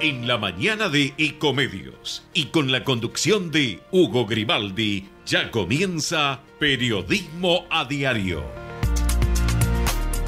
en la mañana de Ecomedios y con la conducción de Hugo Grimaldi, ya comienza Periodismo a Diario.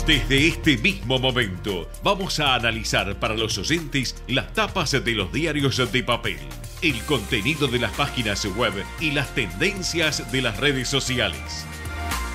Desde este mismo momento vamos a analizar para los oyentes las tapas de los diarios de papel, el contenido de las páginas web y las tendencias de las redes sociales.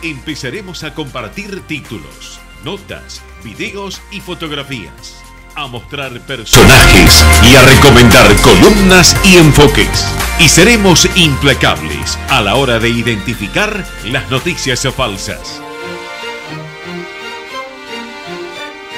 Empezaremos a compartir títulos, notas, videos y fotografías a mostrar personajes y a recomendar columnas y enfoques. Y seremos implacables a la hora de identificar las noticias falsas.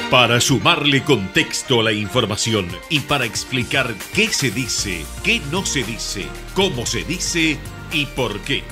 Para sumarle contexto a la información y para explicar qué se dice, qué no se dice, cómo se dice y por qué.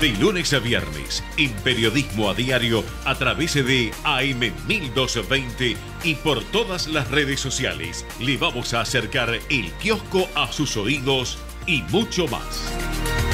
De lunes a viernes, en Periodismo a Diario, a través de AM 1220 y por todas las redes sociales, le vamos a acercar el kiosco a sus oídos y mucho más.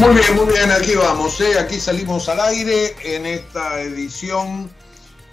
Muy bien, muy bien, aquí vamos, ¿eh? aquí salimos al aire en esta edición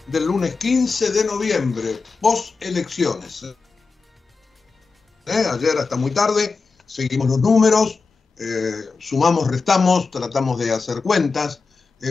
del lunes 15 de noviembre, post elecciones. ¿Eh? Ayer hasta muy tarde, seguimos los números, eh, sumamos, restamos, tratamos de hacer cuentas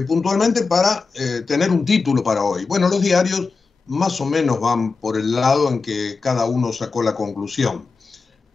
puntualmente para tener un título para hoy. Bueno, los diarios más o menos van por el lado en que cada uno sacó la conclusión.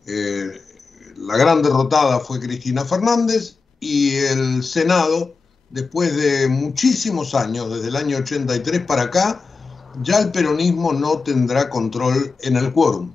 La gran derrotada fue Cristina Fernández, y el Senado, después de muchísimos años, desde el año 83 para acá, ya el peronismo no tendrá control en el quórum,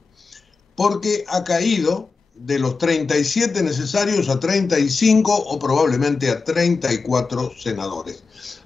porque ha caído de los 37 necesarios a 35 o probablemente a 34 senadores.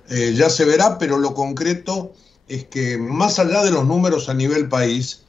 Eh, ya se verá, pero lo concreto es que más allá de los números a nivel país,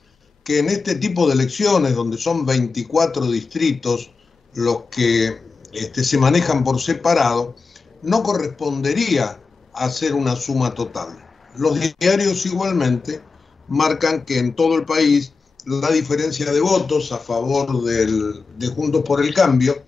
que en este tipo de elecciones, donde son 24 distritos los que este, se manejan por separado, no correspondería hacer una suma total. Los diarios igualmente marcan que en todo el país la diferencia de votos a favor del, de Juntos por el Cambio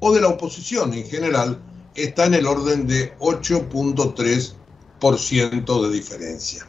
o de la oposición en general está en el orden de 8.3% de diferencia.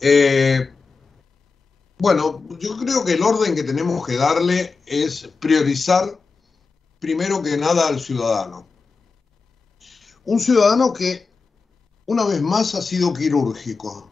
Eh, bueno, yo creo que el orden que tenemos que darle es priorizar primero que nada al ciudadano. Un ciudadano que una vez más ha sido quirúrgico,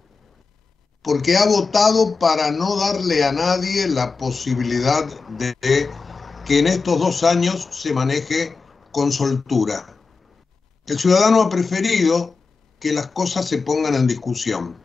porque ha votado para no darle a nadie la posibilidad de que en estos dos años se maneje con soltura. El ciudadano ha preferido que las cosas se pongan en discusión,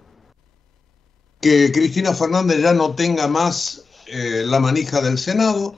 que Cristina Fernández ya no tenga más eh, la manija del Senado,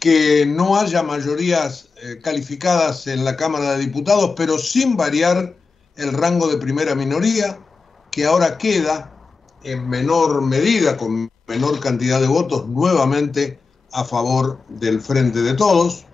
que no haya mayorías eh, calificadas en la Cámara de Diputados, pero sin variar el rango de primera minoría, que ahora queda en menor medida, con menor cantidad de votos, nuevamente a favor del Frente de Todos,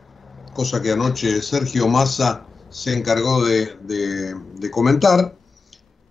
cosa que anoche Sergio Massa se encargó de, de, comentar,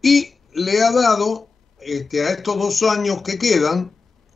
y le ha dado este, a estos dos años que quedan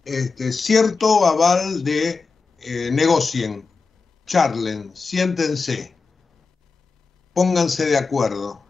este, cierto aval de eh, negocien, charlen, siéntense, pónganse de acuerdo.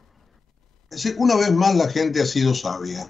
Es decir, una vez más la gente ha sido sabia.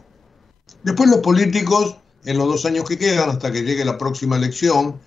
Después los políticos, en los dos años que quedan, hasta que llegue la próxima elección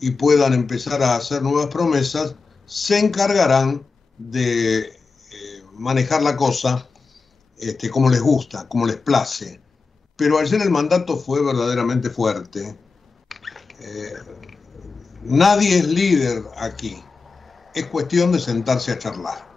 y puedan empezar a hacer nuevas promesas, se encargarán de eh, manejar la cosa este, como les gusta, como les place. Pero ayer el mandato fue verdaderamente fuerte. Eh, Nadie es líder aquí. Es cuestión de sentarse a charlar.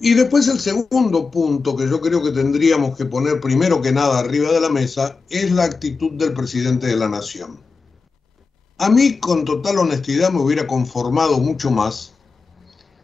Y después el segundo punto que yo creo que tendríamos que poner primero que nada arriba de la mesa es la actitud del presidente de la nación. A mí, con total honestidad, me hubiera conformado mucho más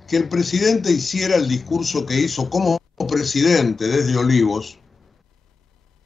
que el presidente hiciera el discurso que hizo como presidente desde Olivos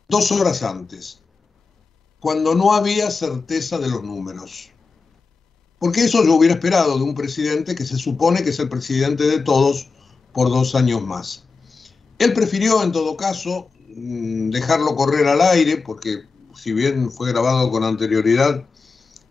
dos horas antes, cuando no había certeza de los números. Porque eso yo hubiera esperado de un presidente que se supone que es el presidente de todos por dos años más. Él prefirió, en todo caso, mm, dejarlo correr al aire, porque si bien fue grabado con anterioridad,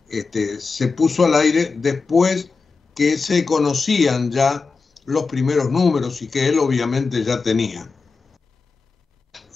este, se puso al aire después que se conocían ya los primeros números y que él obviamente ya tenía.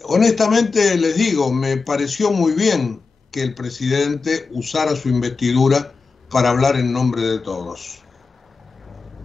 Honestamente les digo, me pareció muy bien que el presidente usara su investidura para hablar en nombre de todos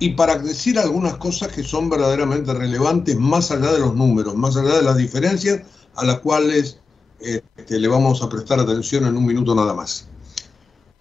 y para decir algunas cosas que son verdaderamente relevantes más allá de los números, más allá de las diferencias a las cuales este, le vamos a prestar atención en un minuto nada más.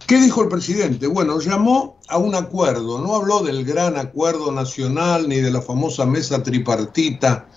¿Qué dijo el presidente? Bueno, llamó a un acuerdo, no habló del gran acuerdo nacional ni de la famosa mesa tripartita.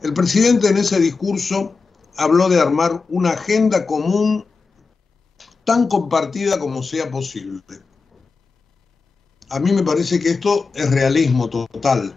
El presidente en ese discurso habló de armar una agenda común tan compartida como sea posible. A mí me parece que esto es realismo total,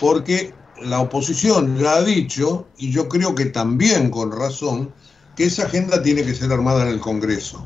porque la oposición ya ha dicho, y yo creo que también con razón, que esa agenda tiene que ser armada en el Congreso,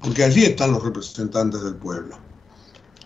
porque allí están los representantes del pueblo.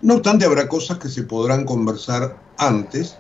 No obstante, habrá cosas que se podrán conversar antes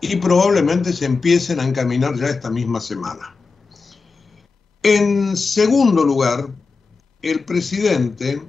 y probablemente se empiecen a encaminar ya esta misma semana. En segundo lugar, el presidente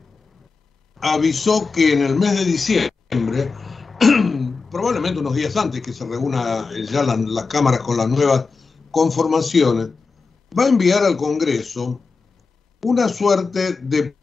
avisó que en el mes de diciembre, probablemente unos días antes que se reúna ya las cámaras con las nuevas conformaciones, va a enviar al Congreso una suerte de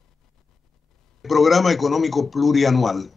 programa económico plurianual.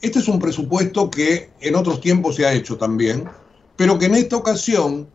Este es un presupuesto que en otros tiempos se ha hecho también, pero que en esta ocasión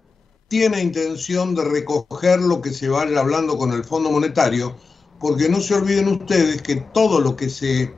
tiene intención de recoger lo que se vaya hablando con el Fondo Monetario porque no se olviden ustedes que todo lo que se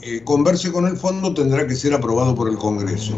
eh, converse con el fondo tendrá que ser aprobado por el Congreso.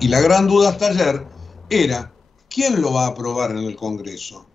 Y la gran duda hasta ayer era, ¿quién lo va a aprobar en el Congreso?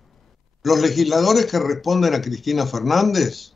¿Los legisladores que responden a Cristina Fernández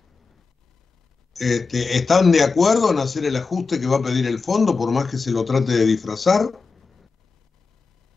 este, están de acuerdo en hacer el ajuste que va a pedir el fondo, por más que se lo trate de disfrazar?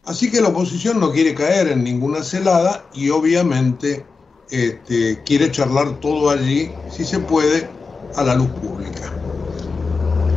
Así que la oposición no quiere caer en ninguna celada y obviamente este, quiere charlar todo allí, si se puede, a la luz pública.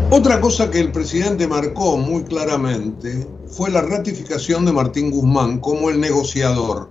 Otra cosa que el presidente marcó muy claramente fue la ratificación de Martín Guzmán como el negociador,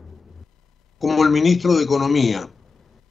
como el ministro de Economía.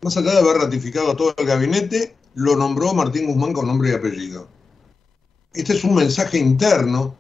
Más allá de haber ratificado a todo el gabinete, lo nombró Martín Guzmán con nombre y apellido. Este es un mensaje interno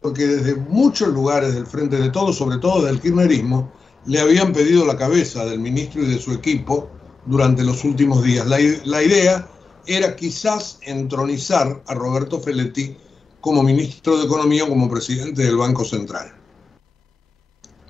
porque desde muchos lugares del Frente de Todos, sobre todo del kirchnerismo, le habían pedido la cabeza del ministro y de su equipo durante los últimos días. La, idea era quizás entronizar a Roberto Feletti como ministro de Economía o como presidente del Banco Central.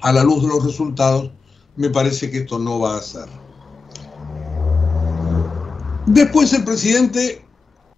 A la luz de los resultados, me parece que esto no va a ser. Después el presidente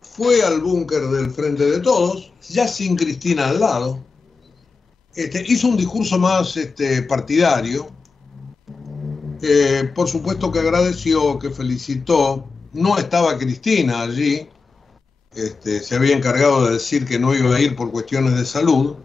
fue al búnker del Frente de Todos, ya sin Cristina al lado, este, hizo un discurso más este, partidario, por supuesto que agradeció, que felicitó. No estaba Cristina allí, este, se había encargado de decir que no iba a ir por cuestiones de salud.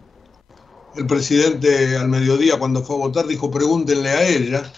El presidente al mediodía cuando fue a votar dijo pregúntenle a ella.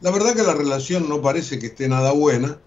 La verdad que la relación no parece que esté nada buena.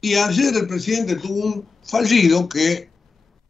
Y ayer el presidente tuvo un fallido que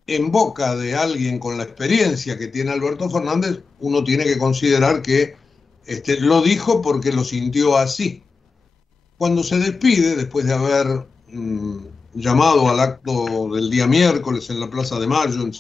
en boca de alguien con la experiencia que tiene Alberto Fernández, uno tiene que considerar que este, lo dijo porque lo sintió así. Cuando se despide, después de haber mm, llamado al acto del día miércoles en la Plaza de Mayo, en,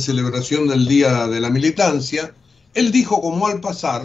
celebración del Día de la Militancia, él dijo como al pasar,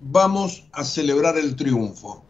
vamos a celebrar el triunfo.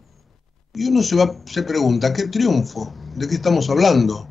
Y uno se, va, se pregunta, ¿qué triunfo? ¿De qué estamos hablando?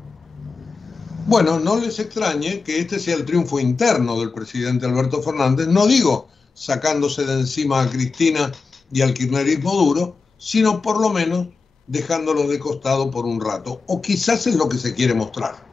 Bueno, no les extrañe que este sea el triunfo interno del presidente Alberto Fernández, no digo sacándose de encima a Cristina y al kirchnerismo duro, sino por lo menos dejándolo de costado por un rato, o quizás es lo que se quiere mostrar.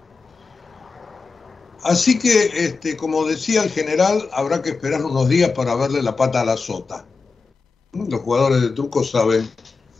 Así que, este, como decía el general, habrá que esperar unos días para verle la pata a la sota. Los jugadores de truco saben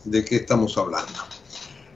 de qué estamos hablando.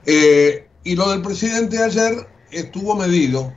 Eh, y lo del presidente ayer estuvo medido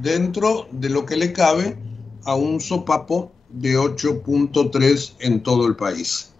dentro de lo que le cabe a un sopapo de 8.3 en todo el país.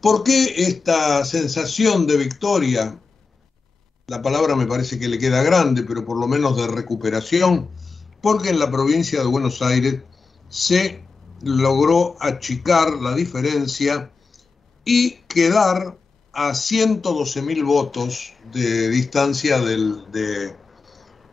¿Por qué esta sensación de victoria? La palabra me parece que le queda grande, pero por lo menos de recuperación, porque en la provincia de Buenos Aires se logró achicar la diferencia y quedar a 112 mil votos de distancia de,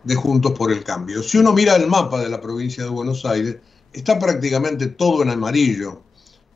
de Juntos por el Cambio. Si uno mira el mapa de la provincia de Buenos Aires, está prácticamente todo en amarillo.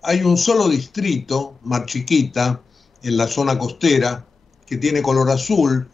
Hay un solo distrito, Mar Chiquita, en la zona costera, que tiene color azul.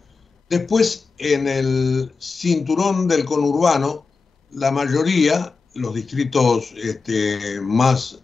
Después, en el cinturón del conurbano, la mayoría, los distritos este, más,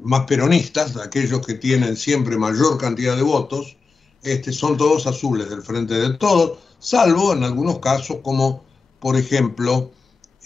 más peronistas, aquellos que tienen siempre mayor cantidad de votos, este, son todos azules del frente de todos, salvo en algunos casos como, por ejemplo,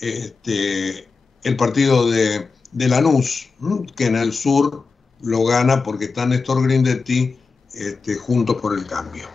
este, el partido de, de Lanús, que en el sur lo gana porque está Néstor Grindetti este, juntos por el cambio.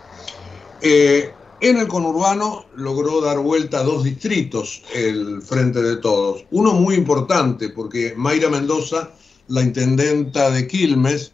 Eh, en el conurbano logró dar vuelta a dos distritos el Frente de Todos. Uno muy importante porque Mayra Mendoza, la intendenta de Quilmes,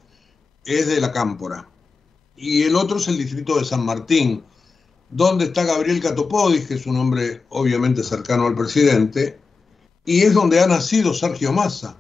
es de la Cámpora. Y el otro es el distrito de San Martín, donde está Gabriel Catopodis, que es un hombre obviamente cercano al presidente, y es donde ha nacido Sergio Massa,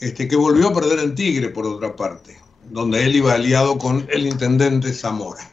este, que volvió a perder en Tigre, por otra parte, donde él iba aliado con el intendente Zamora.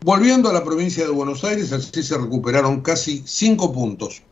Volviendo a la provincia de Buenos Aires, así se recuperaron casi cinco puntos.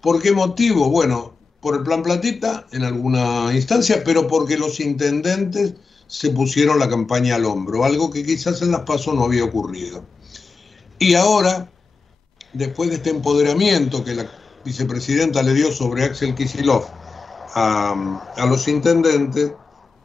¿Por qué motivo? Bueno, por el plan platita en alguna instancia, pero porque los intendentes se pusieron la campaña al hombro, algo que quizás en las pasos no había ocurrido. Y ahora, después de este empoderamiento que la vicepresidenta le dio sobre Axel Kisilov a, los intendentes,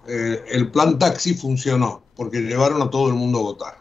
eh, el plan taxi funcionó, porque llevaron a todo el mundo a votar.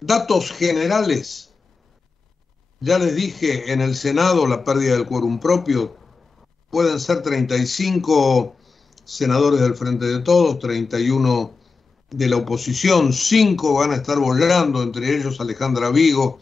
Datos generales. Ya les dije, en el Senado la pérdida del quórum propio pueden ser 35 senadores del Frente de Todos, 31 de la oposición, 5 van a estar volando, entre ellos Alejandra Vigo,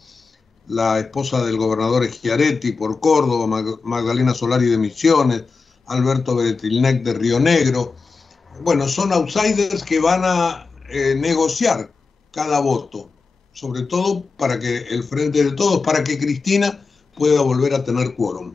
la esposa del gobernador Schiaretti por Córdoba, Magdalena Solari de Misiones, Alberto Beretilnec de Río Negro. Bueno, son outsiders que van a eh, negociar cada voto, sobre todo para que el frente de todos, para que Cristina pueda volver a tener quórum.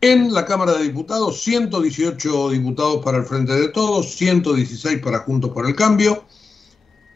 En la Cámara de Diputados, 118 diputados para el Frente de Todos, 116 para Juntos por el Cambio,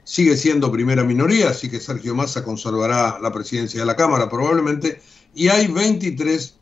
sigue siendo primera minoría, así que Sergio Massa conservará la presidencia de la Cámara probablemente, y hay 23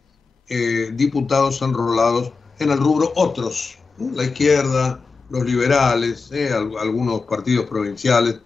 eh, diputados enrolados en el rubro otros, la izquierda, los liberales, eh, algunos partidos provinciales,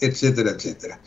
etcétera, etcétera.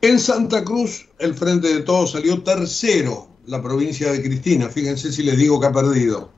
En Santa Cruz, el Frente de Todos salió tercero, la provincia de Cristina, fíjense si les digo que ha perdido.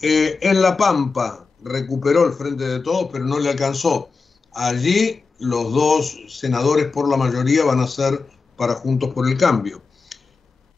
Eh, en La Pampa recuperó el Frente de Todos, pero no le alcanzó. Allí los dos senadores por la mayoría van a ser para Juntos por el Cambio.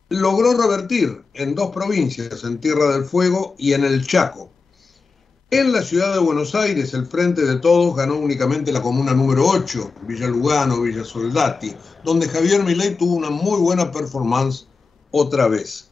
Logró revertir en dos provincias, en Tierra del Fuego y en el Chaco. En la ciudad de Buenos Aires, el Frente de Todos ganó únicamente la comuna número 8, Villa Lugano, Villa Soldati, donde Javier Milei tuvo una muy buena performance otra vez.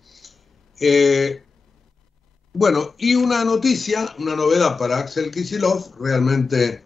Eh, bueno, y una noticia, una novedad para Axel Kisilov, realmente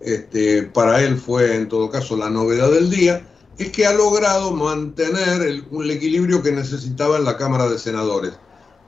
este, para él fue en todo caso la novedad del día, es que ha logrado mantener el, el equilibrio que necesitaba en la Cámara de Senadores.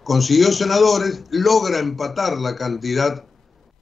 Consiguió senadores, logra empatar la cantidad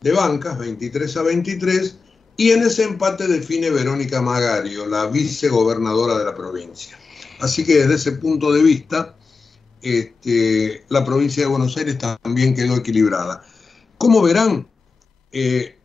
de bancas, 23 a 23, y en ese empate define Verónica Magario, la vicegobernadora de la provincia. Así que desde ese punto de vista, este, la provincia de Buenos Aires también quedó equilibrada. Como verán, eh,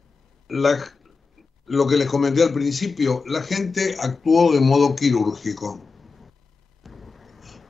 la, lo que les comenté al principio, la gente actuó de modo quirúrgico.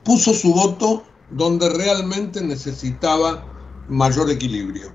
Puso su voto donde realmente necesitaba mayor equilibrio.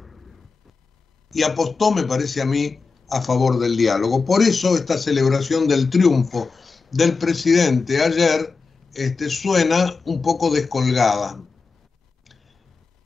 Y apostó, me parece a mí, a favor del diálogo. Por eso esta celebración del triunfo del presidente ayer este, suena un poco descolgada.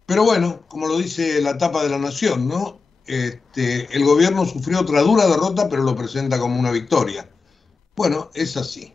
Pero bueno, como lo dice la tapa de la nación, ¿no? Este, el gobierno sufrió otra dura derrota, pero lo presenta como una victoria. Bueno, es así.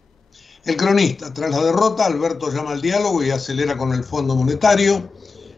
El cronista, tras la derrota, Alberto llama al diálogo y acelera con el Fondo Monetario.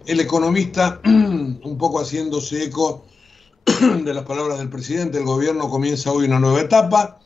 El economista, un poco haciéndose eco de las palabras del presidente, el gobierno comienza hoy una nueva etapa.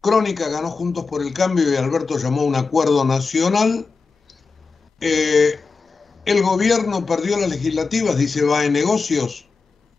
Crónica ganó Juntos por el Cambio y Alberto llamó a un acuerdo nacional. Eh, el gobierno perdió las legislativas, dice va en negocios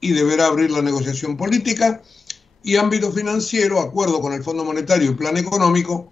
y deberá abrir la negociación política. Y ámbito financiero, acuerdo con el Fondo Monetario y Plan Económico,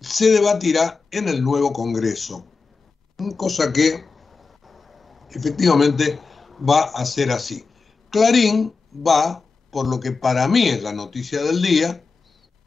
se debatirá en el nuevo Congreso. Cosa que efectivamente va a ser así. Clarín va, por lo que para mí es la noticia del día,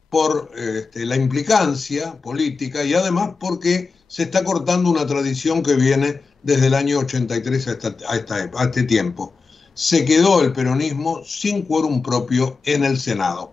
por este, la implicancia política y además porque se está cortando una tradición que viene desde el año 83 a, este tiempo. Se quedó el peronismo sin quórum propio en el Senado.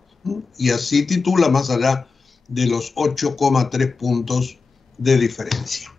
Y así titula más allá de los 8,3 puntos de diferencia.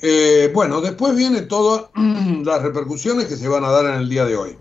Eh, bueno, después viene todas las repercusiones que se van a dar en el día de hoy.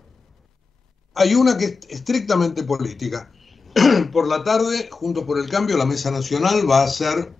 Hay una que es estrictamente política. por la tarde, Juntos por el Cambio, la Mesa Nacional va a hacer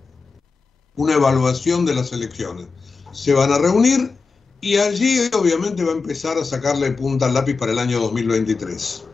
una evaluación de las elecciones se van a reunir y allí obviamente va a empezar a sacarle punta al lápiz para el año 2023.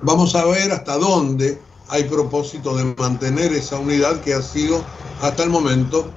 Vamos a ver hasta dónde hay propósito de mantener esa unidad que ha sido hasta el momento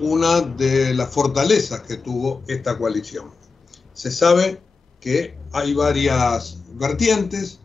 una de las fortalezas que tuvo esta coalición. Se sabe que hay varias vertientes,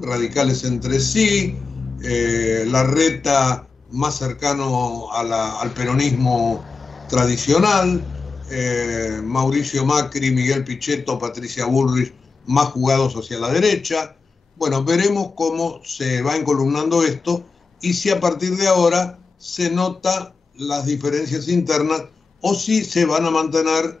radicales entre sí, eh, la reta más cercano al peronismo tradicional, eh, Mauricio Macri, Miguel Pichetto, Patricia Bullrich, más jugados hacia la derecha. Bueno, veremos cómo se va encolumnando esto y si a partir de ahora se nota las diferencias internas o si se van a mantener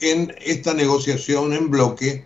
en esta negociación en bloque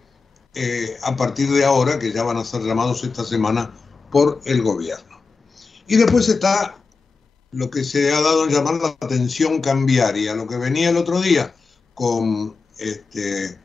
eh, a partir de ahora, que ya van a ser llamados esta semana por el gobierno. Y después está lo que se ha dado en llamar la atención cambiaria, lo que venía el otro día, con este,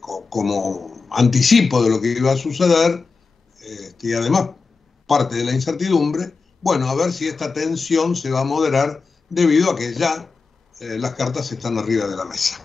como anticipo de lo que iba a suceder este, y además parte de la incertidumbre, bueno, a ver si esta tensión se va a moderar debido a que ya eh, las cartas están arriba de la mesa.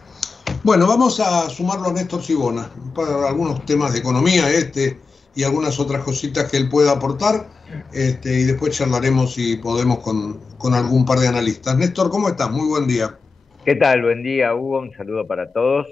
Bueno, vamos a sumarlo a Néstor Sibona para algunos temas de economía este y algunas otras cositas que él pueda aportar este, y después charlaremos si podemos con, con algún par de analistas. Néstor, ¿cómo estás? Muy buen día. ¿Qué tal? Buen día, Hugo. Un saludo para todos.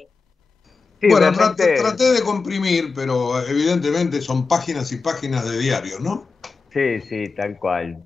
bueno, traté, de comprimir, pero evidentemente son páginas y páginas de diario, ¿no? Sí, sí, tal cual.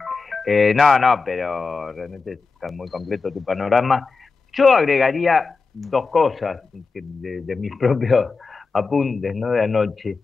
Eh, no, no, pero realmente está muy completo tu panorama. Yo agregaría dos cosas de, de mis propios apuntes, ¿no? De anoche.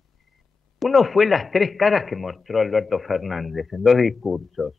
Uno fue las tres caras que mostró Alberto Fernández en dos discursos.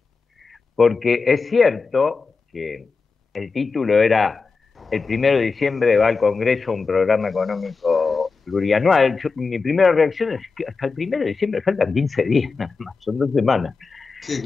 Porque es cierto que el título era el primero de diciembre va al Congreso un programa económico plurianual. mi primera reacción es que hasta el primero de diciembre faltan 15 días nada más, son dos semanas.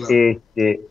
Este,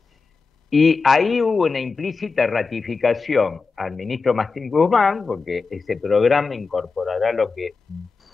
y ahí hubo una implícita ratificación al ministro Mastín Guzmán, porque ese programa incorporará lo que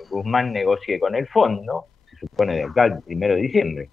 Guzmán negocie con el fondo, se supone de acá el primero de diciembre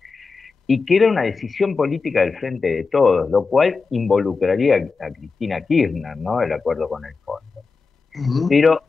y que era una decisión política del frente de todos, lo cual involucraría a Cristina Kirchner, ¿no? El acuerdo con el fondo. Pero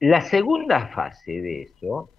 la segunda fase de eso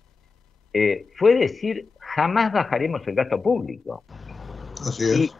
eh, fue decir jamás bajaremos el gasto público. Así es. Y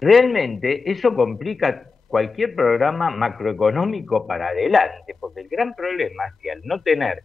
realmente eso complica cualquier programa macroeconómico para adelante, porque el gran problema es que al no tener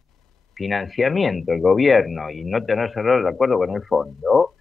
financiamiento el gobierno y no tener cerrado el acuerdo con el fondo,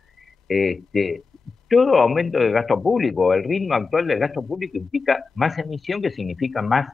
este, todo aumento del gasto público, el ritmo actual del gasto público implica más emisión que significa más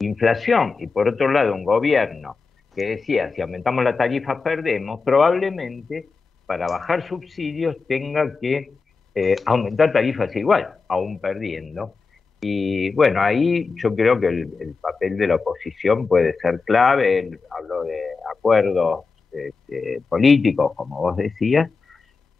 inflación. Y por otro lado, un gobierno que decía, si aumentamos la tarifa perdemos, probablemente para bajar subsidios tenga que eh, aumentar tarifas igual, aún perdiendo. Y bueno, ahí yo creo que el, papel de la oposición puede ser clave. Él habló de acuerdos este, políticos, como vos decías,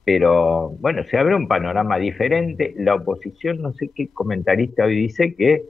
pero bueno, se abre un panorama diferente. La oposición, no sé qué comentarista hoy dice que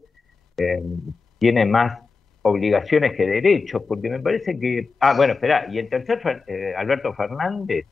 eh, tiene más obligaciones que derechos, porque me parece que... Ah, bueno, espera, y el tercer, eh, Alberto Fernández,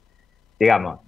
digamos,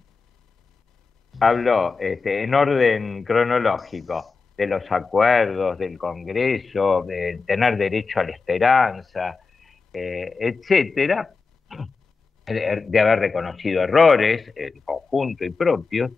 habló este, en orden cronológico de los acuerdos del Congreso, de tener derecho a la esperanza, eh, etcétera, de haber reconocido errores, en conjunto y propios,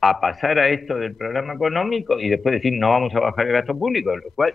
a pasar a esto del programa económico y después decir no vamos a bajar el gasto público, lo cual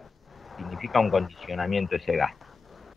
significa un condicionamiento de ese gasto.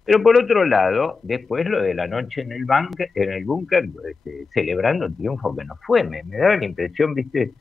Pero por otro lado, después lo de la noche en el, en el búnker, este, celebrando el triunfo que no fue, me, daba la impresión, viste,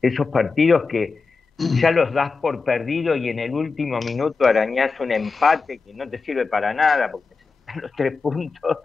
esos partidos que ya los das por perdido y en el último minuto arañás un empate que no te sirve para nada porque los tres puntos.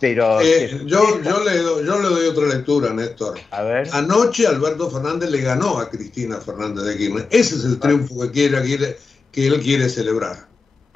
Pero eh, yo, yo, le doy, yo le doy otra lectura, Néstor. A ver. Anoche Alberto Fernández le ganó a Cristina Fernández de Kirchner. Ese es el triunfo que, quiere, que él quiere celebrar.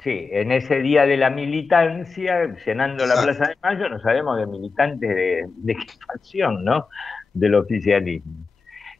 Sí, en ese día de la militancia, llenando la Plaza de Mayo, no sabemos de militantes de, de qué facción, ¿no? Del oficialismo.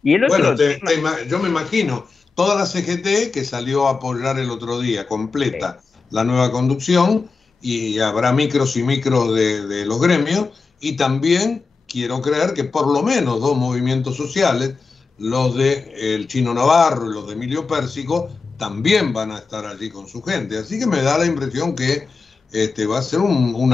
Y el otro bueno, yo me imagino, toda la CGT que salió a apoyar el otro día, completa la nueva conducción, y habrá micros y micros de, los gremios, y también quiero creer que por lo menos dos movimientos sociales, los de el Chino Navarro y los de Emilio Pérsico, también van a estar allí con su gente. Así que me da la impresión que este, va a ser un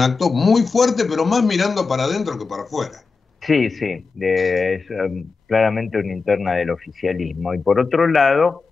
acto muy fuerte, pero más mirando para adentro que para afuera. Sí, sí, es um, claramente una interna del oficialismo. Y por otro lado,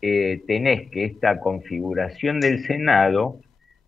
eh, tenés que esta configuración del Senado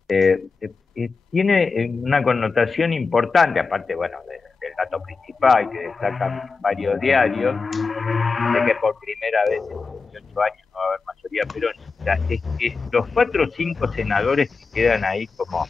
eh, eh, tiene una connotación importante, aparte, bueno, del dato principal que destacan varios diarios, de que por primera vez en 18 años no va a haber mayoría peronista, es que los cuatro o cinco senadores que quedan ahí como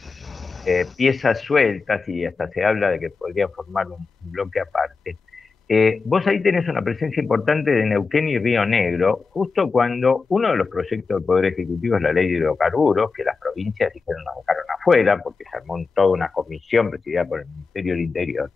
eh, piezas sueltas y hasta se habla de que podría formar un, bloque aparte. Eh, vos ahí tenés una presencia importante de Neuquén y Río Negro, justo cuando uno de los proyectos del Poder Ejecutivo es la ley de hidrocarburos, que las provincias dijeron nos dejaron afuera porque se armó toda una comisión presidida por el Ministerio del Interior.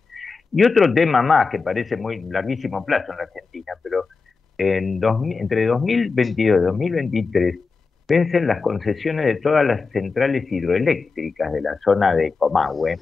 Y otro tema más que parece muy larguísimo plazo en la Argentina, pero en entre 2022 y 2023 vencen las concesiones de todas las centrales hidroeléctricas de la zona de Comahue.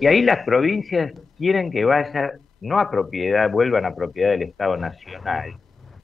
Y ahí las provincias quieren que vaya, no a propiedad, vuelvan a propiedad del Estado Nacional,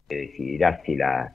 que decidirá si la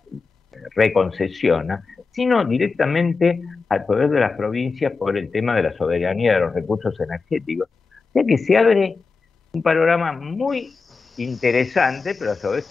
reconcesiona, sino directamente al poder de las provincias por el tema de la soberanía de los recursos energéticos. O sea que se abre un panorama muy interesante, pero a su vez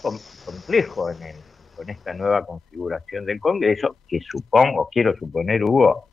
complejo en el, con esta nueva configuración del Congreso, que supongo, quiero suponer, Hugo,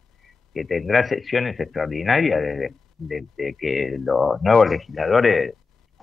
que tendrá sesiones extraordinarias desde, que los nuevos legisladores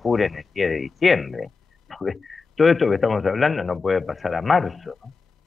juren el 10 de diciembre. Porque todo esto que estamos hablando no puede pasar a marzo.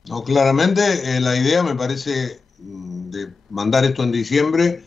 No, claramente eh, la idea me parece mm, de mandar esto en diciembre,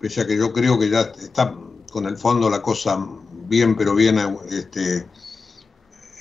pese a que yo creo que ya está con el fondo la cosa bien, pero bien este,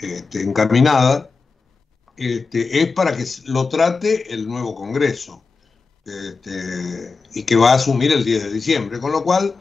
este, encaminada, este, es para que lo trate el nuevo Congreso y que va a asumir el 10 de diciembre. Con lo cual,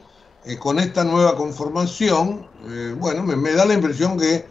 eh, con esta nueva conformación, eh, bueno, me, da la impresión que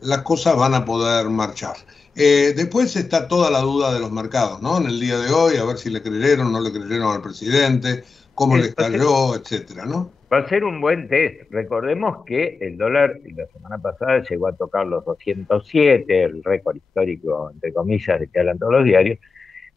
las cosas van a poder marchar. Eh, después está toda la duda de los mercados, ¿no? En el día de hoy, a ver si le creyeron o no le creyeron al presidente, cómo le cayó, etcétera, ¿no? Va a ser un buen test. Recordemos que el dólar la semana pasada llegó a tocar los 207, el récord histórico, entre comillas, de que hablan todos los diarios.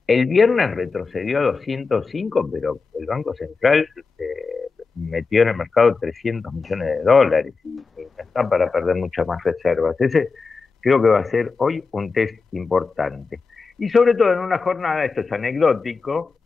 El viernes retrocedió a 205, pero el Banco Central eh, metió en el mercado 300 millones de dólares y, y está para perder muchas más reservas. Ese creo que va a ser hoy un test importante. Y sobre todo en una jornada, esto es anecdótico,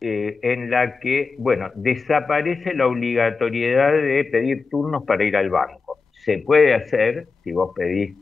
eh, en la que, bueno, desaparece la obligatoriedad de pedir turnos para ir al banco. Se puede hacer, si vos pedís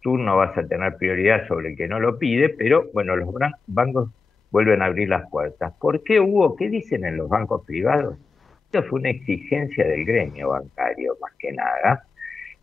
turno vas a tener prioridad sobre el que no lo pide, pero bueno, los bancos vuelven a abrir las puertas. ¿Por qué hubo? ¿Qué dicen en los bancos privados? Fue una exigencia del gremio bancario, más que nada.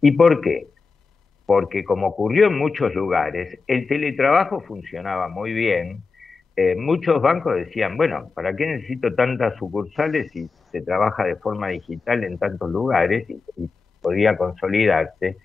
¿Y por qué? Porque como ocurrió en muchos lugares, el teletrabajo funcionaba muy bien, eh, muchos bancos decían, bueno, ¿para qué necesito tantas sucursales si se trabaja de forma digital en tantos lugares y, podía consolidarse?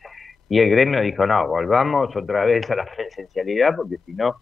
Y el gremio dijo, no, volvamos otra vez a la presencialidad porque si no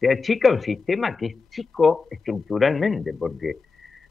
se achica un sistema que es chico estructuralmente, porque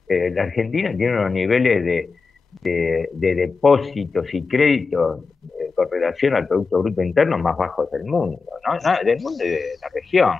eh, la Argentina tiene unos niveles de, de, depósitos y créditos eh, con relación al Producto Bruto Interno más bajos del mundo, ¿no? del mundo y de la región,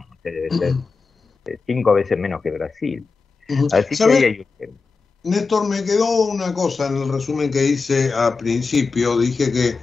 cinco veces menos que Brasil. Así que ahí hay Néstor, me quedó una cosa en el resumen que hice a principio. Dije que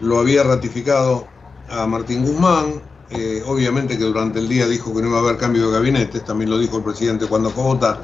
lo había ratificado a Martín Guzmán. Eh, obviamente que durante el día dijo que no iba a haber cambio de gabinete, también lo dijo el presidente cuando fue a votar.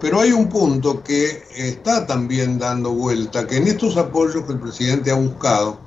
Pero hay un punto que está también dando vuelta, que en estos apoyos que el presidente ha buscado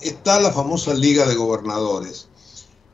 está la famosa Liga de Gobernadores.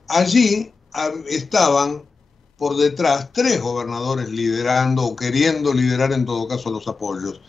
Allí estaban por detrás tres gobernadores liderando o queriendo liderar en todo caso los apoyos.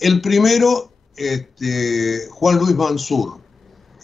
El primero, este, Juan Luis Mansur,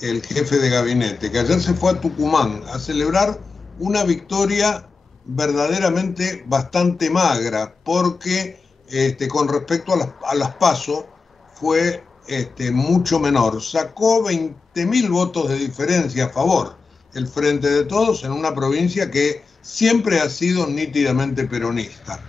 el jefe de gabinete, que ayer se fue a Tucumán a celebrar una victoria verdaderamente bastante magra, porque este, con respecto a las, a las PASO fue este, mucho menor. Sacó 20.000 votos de diferencia a favor el Frente de Todos en una provincia que siempre ha sido nítidamente peronista.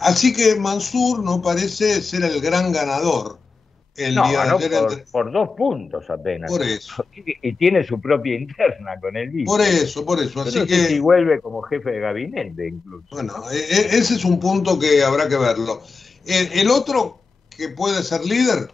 Así que Mansur no parece ser el gran ganador. El de por, dos puntos apenas. Por eso. Y, tiene su propia interna con el Por eso, por eso. Así que. Si vuelve como jefe de gabinete incluso. Bueno, e, e, ese es un punto que habrá que verlo. El, otro que puede ser líder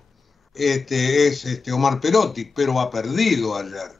este, es este Omar Perotti, pero ha perdido ayer.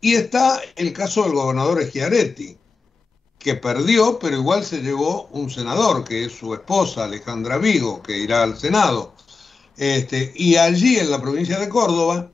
Y está el caso del gobernador Schiaretti, que perdió, pero igual se llevó un senador, que es su esposa, Alejandra Vigo, que irá al Senado. Este, y allí en la provincia de Córdoba,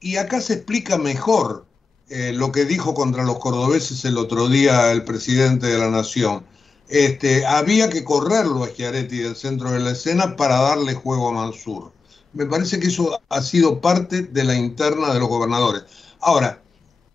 y acá se explica mejor eh, lo que dijo contra los cordobeses el otro día el presidente de la Nación. Este, había que correrlo a Schiaretti del centro de la escena para darle juego a Mansur. Me parece que eso ha sido parte de la interna de los gobernadores. Ahora,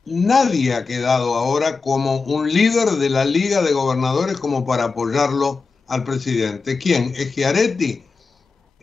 nadie ha quedado ahora como un líder de la Liga de Gobernadores como para apoyarlo al presidente. ¿Quién? ¿Es Chiaretti?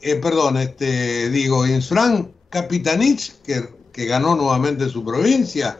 Eh, perdón, este, digo, Insfran Capitanich, que, que ganó nuevamente su provincia,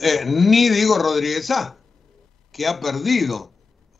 eh, ni digo Rodríguez A, que ha perdido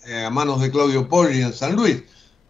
eh, a manos de Claudio Poggi en San Luis.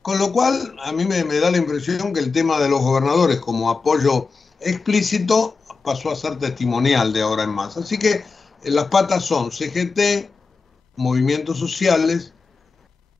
Con lo cual, a mí me, me da la impresión que el tema de los gobernadores como apoyo explícito pasó a ser testimonial de ahora en más. Así que las patas son CGT, movimientos sociales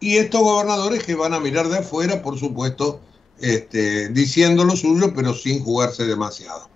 y estos gobernadores que van a mirar de afuera, por supuesto, este, diciendo lo suyo, pero sin jugarse demasiado.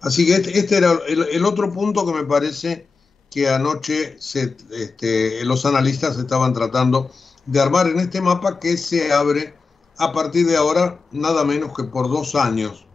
Así que este, este era el, otro punto que me parece que anoche este, los analistas estaban tratando de armar en este mapa que se abre a partir de ahora nada menos que por dos años.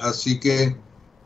Así que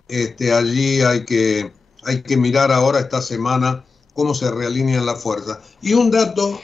este, allí hay que, hay que mirar ahora esta semana cómo se realinean las fuerzas. Y un dato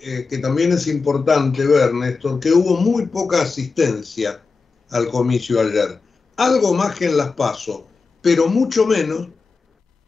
eh, que también es importante ver, Néstor, que hubo muy poca asistencia al comicio ayer. Algo más que en las PASO, pero mucho menos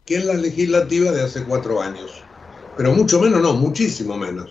que en las legislativas de hace cuatro años. Pero mucho menos, no, muchísimo menos.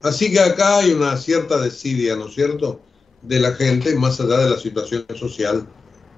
Así que acá hay una cierta desidia, ¿no es cierto?, de la gente, más allá de la situación social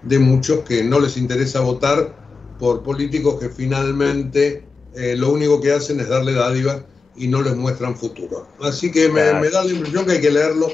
de muchos que no les interesa votar por políticos que finalmente eh, lo único que hacen es darle dádiva y no les muestran futuro. Así que me, da la impresión que hay que leerlo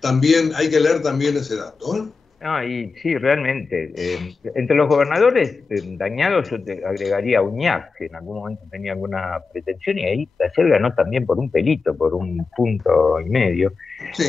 también, hay que leer también ese dato. ¿eh? No, y sí, realmente. Eh, entre los gobernadores dañados yo te agregaría a Uñac, que en algún momento tenía alguna pretensión, y ahí ayer ganó también por un pelito, por un punto y medio.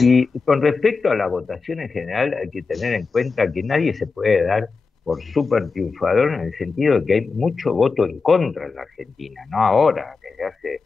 Y con respecto a la votación en general, hay que tener en cuenta que nadie se puede dar por súper triunfador en el sentido de que hay mucho voto en contra en la Argentina, no ahora, desde hace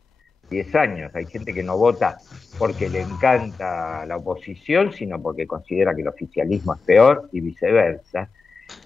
10 años. Hay gente que no vota porque le encanta la oposición, sino porque considera que el oficialismo es peor y viceversa.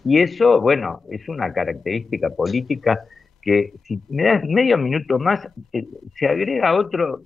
Y eso, bueno, es una característica política que si me das medio minuto más, eh, se agrega otro,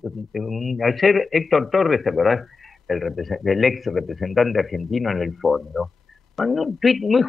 al ser Héctor Torres, ¿te acordás? El, ex representante argentino en el fondo, mandó un tuit muy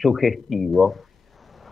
sugestivo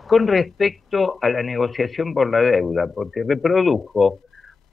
con respecto a la negociación por la deuda, porque reprodujo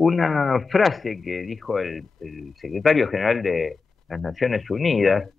una frase que dijo el, secretario general de las Naciones Unidas,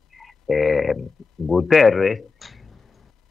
eh, Guterres,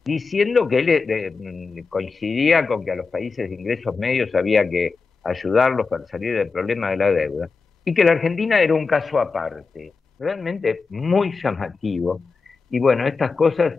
diciendo que él eh, coincidía con que a los países de ingresos medios había que ayudarlos para salir del problema de la deuda, y que la Argentina era un caso aparte, realmente muy llamativo. Y bueno, estas cosas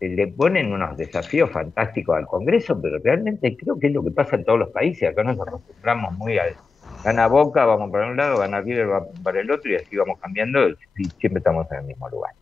eh, le ponen unos desafíos fantásticos al Congreso, pero realmente creo que es lo que pasa en todos los países. Acá nos acostumbramos muy al gana Boca, vamos para un lado, gana River, va para el otro, y así vamos cambiando y siempre estamos en el mismo lugar.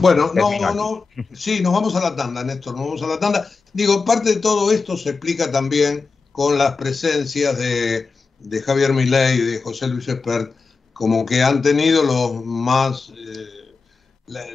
Bueno, no, no, no, sí, nos vamos a la tanda, Néstor, nos vamos a la tanda. Digo, parte de todo esto se explica también con las presencias de, de Javier Milei y de José Luis Espert, como que han tenido los más eh,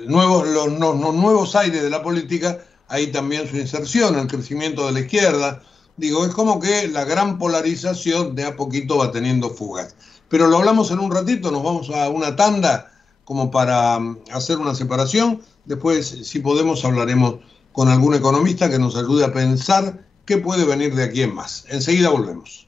nuevos, los, los, nuevos aires de la política, ahí también su inserción, el crecimiento de la izquierda. Digo, es como que la gran polarización de a poquito va teniendo fugas. Pero lo hablamos en un ratito, nos vamos a una tanda como para mm, hacer una separación. Después, si podemos, hablaremos con algún economista que nos ayude a pensar qué puede venir de aquí en más. Enseguida volvemos.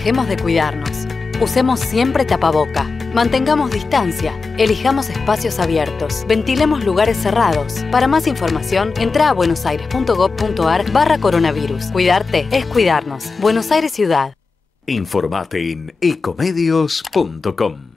Dejemos de cuidarnos. Usemos siempre tapaboca. Mantengamos distancia. Elijamos espacios abiertos. Ventilemos lugares cerrados. Para más información, entra a buenosaires.gov.ar barra coronavirus. Cuidarte es cuidarnos. Buenos Aires Ciudad. Informate en ecomedios.com.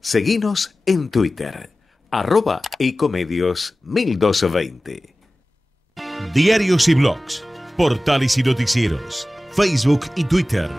Seguinos en Twitter, arroba ecomedios 1220. Diarios y blogs, portales y noticieros, Facebook y Twitter.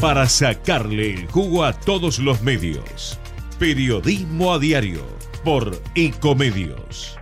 Para sacarle el jugo a todos los medios. Periodismo a diario por Ecomedios.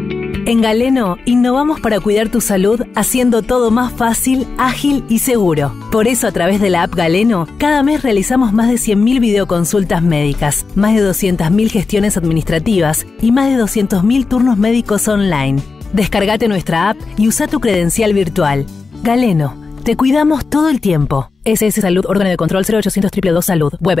En Galeno innovamos para cuidar tu salud haciendo todo más fácil, ágil y seguro. Por eso a través de la app Galeno, cada mes realizamos más de 100.000 videoconsultas médicas, más de 200.000 gestiones administrativas y más de 200.000 turnos médicos online. Descargate nuestra app y usa tu credencial virtual. Galeno, te cuidamos todo el tiempo. SS Salud, órgano de control 0800 222 Salud, web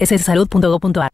sssalud.gov.ar.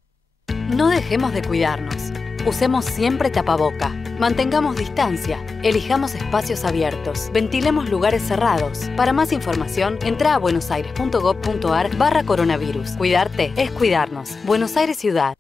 No dejemos de cuidarnos. Usemos siempre tapaboca. Mantengamos distancia. Elijamos espacios abiertos. Ventilemos lugares cerrados. Para más información, entra a buenosaires.gov.ar barra coronavirus. Cuidarte es cuidarnos. Buenos Aires Ciudad.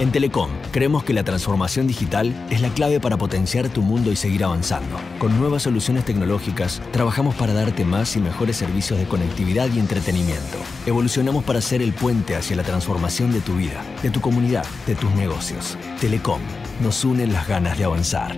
En Telecom, creemos que la transformación digital es la clave para potenciar tu mundo y seguir avanzando. Con nuevas soluciones tecnológicas, trabajamos para darte más y mejores servicios de conectividad y entretenimiento. Evolucionamos para ser el puente hacia la transformación de tu vida, de tu comunidad, de tus negocios. Telecom, nos unen las ganas de avanzar.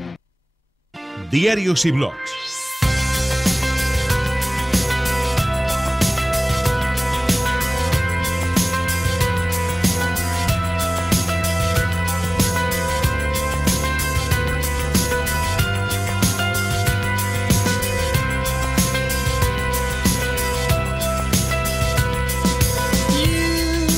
Diarios y blogs.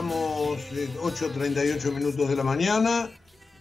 Estamos eh, 8.38 minutos de la mañana.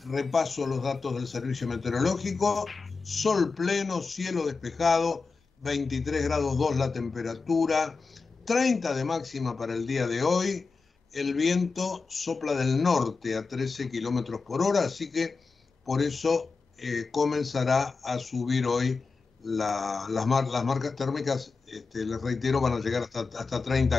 Repaso los datos del servicio meteorológico. Sol pleno, cielo despejado, 23 grados 2 la temperatura, 30 de máxima para el día de hoy. El viento sopla del norte a 13 kilómetros por hora, así que por eso eh, comenzará a subir hoy la- las, mar- las marcas térmicas. Este, les reitero, van a llegar hasta 30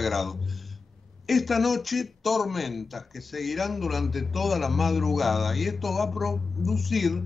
grados. Esta noche tormentas que seguirán durante toda la madrugada y esto va a producir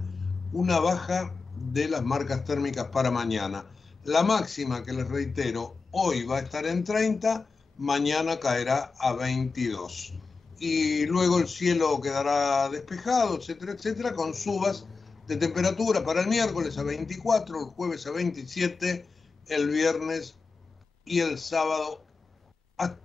una baja de las marcas térmicas para mañana. La máxima que les reitero, hoy va a estar en 30, mañana caerá a 22. Y luego el cielo quedará despejado, etcétera, etcétera, con subas de temperatura para el miércoles a 24, el jueves a 27, el viernes y el sábado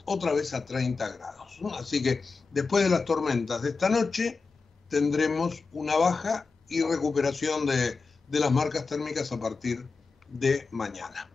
otra vez a 30 grados. Así que después de las tormentas de esta noche tendremos una baja y recuperación de, de las marcas térmicas a partir de mañana.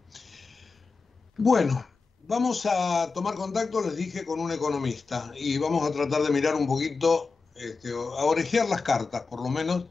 Bueno, vamos a tomar contacto, les dije, con un economista y vamos a tratar de mirar un poquito, este, a orejear las cartas, por lo menos,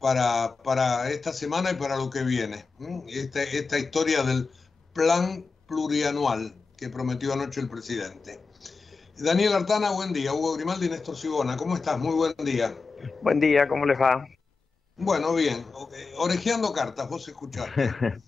para, para esta semana y para lo que viene. Esta, esta historia del plan plurianual que prometió anoche el presidente. Daniel Artana, buen día. Hugo Grimaldi y Néstor Sigona, ¿cómo estás? Muy buen día. Buen día, ¿cómo les va? Bueno, bien. Orejeando cartas, vos escuchaste.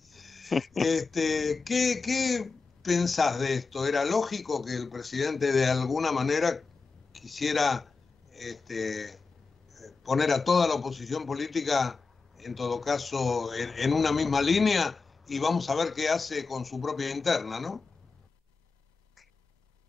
Este, ¿qué, ¿Qué pensás de esto? ¿Era lógico que el presidente de alguna manera quisiera este, poner a toda la oposición política, en todo caso, en, en una misma línea? Y vamos a ver qué hace con su propia interna, ¿no?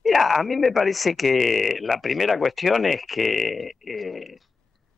Mira, a mí me parece que la primera cuestión es que eh,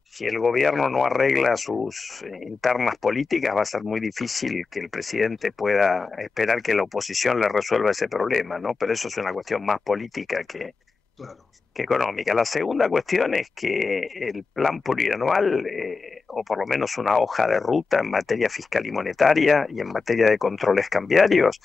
si el gobierno no arregla sus eh, internas políticas, va a ser muy difícil que el presidente pueda esperar que la oposición le resuelva ese problema, ¿no? Pero eso es una cuestión más política que, Claro. que económica. La segunda cuestión es que el plan plurianual, eh, o por lo menos una hoja de ruta en materia fiscal y monetaria y en materia de controles cambiarios,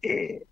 eh,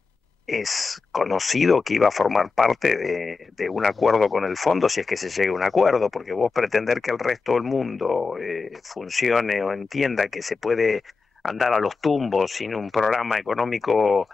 es conocido que iba a formar parte de, un acuerdo con el fondo si es que se llega a un acuerdo, porque vos pretender que el resto del mundo eh, funcione o entienda que se puede andar a los tumbos sin un programa económico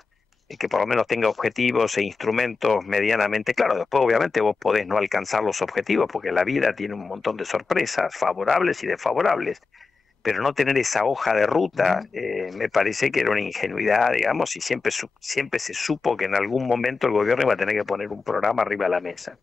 eh, que por lo menos tenga objetivos e instrumentos medianamente claros. Después, obviamente, vos podés no alcanzar los objetivos porque la vida tiene un montón de sorpresas, favorables y desfavorables. Pero no tener esa hoja de ruta eh, me parece que era una ingenuidad, digamos, y siempre, su- siempre se supo que en algún momento el gobierno iba a tener que poner un programa arriba de la mesa.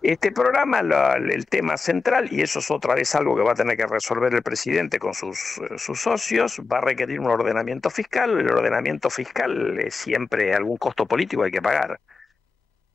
Este programa, la- el tema central, y eso es otra vez algo que va a tener que resolver el presidente con sus, eh, sus socios, va a requerir un ordenamiento fiscal. El ordenamiento fiscal es siempre algún costo político hay que pagar.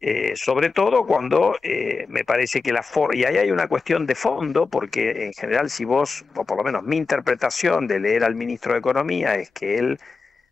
Eh, sobre todo cuando eh, me parece que la forma, y ahí hay una cuestión de fondo, porque en general si vos, o por lo menos mi interpretación de leer al ministro de Economía es que él,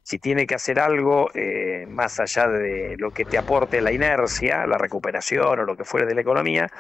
si tiene que hacer algo eh, más allá de lo que te aporte la inercia, la recuperación o lo que fuere de la economía,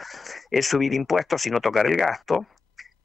es subir impuestos y no tocar el gasto.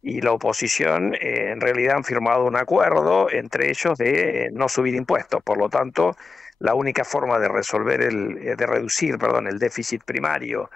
Y la oposición en realidad han firmado un acuerdo entre ellos de no subir impuestos. Por lo tanto, la única forma de resolver el, eh, de reducir, perdón, el déficit primario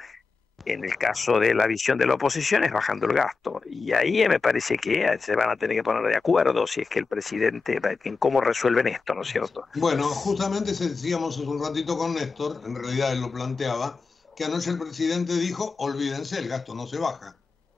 en el caso de la visión de la oposición es bajando el gasto. Y ahí eh, me parece que eh, se van a tener que poner de acuerdo si es que el presidente, en cómo resuelven esto, ¿no es cierto? Bueno, justamente se decíamos hace un ratito con Néstor, en realidad él lo planteaba, que anoche el presidente dijo, olvídense, el gasto no se baja.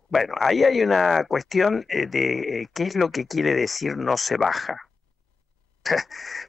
Bueno, ahí hay una cuestión de qué es lo que quiere decir no se baja.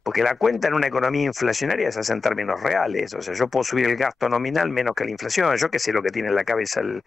Porque la cuenta en una economía inflacionaria se hace en términos reales. O sea, yo puedo subir el gasto nominal menos que la inflación. Yo qué sé lo que tiene en la cabeza el,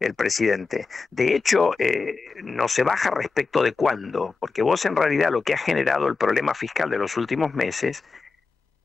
el presidente. De hecho, eh, no se baja respecto de cuándo. Porque vos en realidad lo que ha generado el problema fiscal de los últimos meses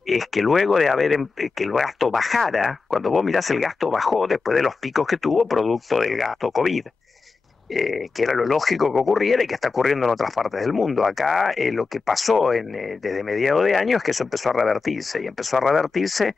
es que luego de haber em- que el gasto bajara, cuando vos mirás el gasto bajó después de los picos que tuvo producto del gasto COVID, eh, que era lo lógico que ocurriera y que está ocurriendo en otras partes del mundo. Acá eh, lo que pasó eh, desde mediados de año es que eso empezó a revertirse y empezó a revertirse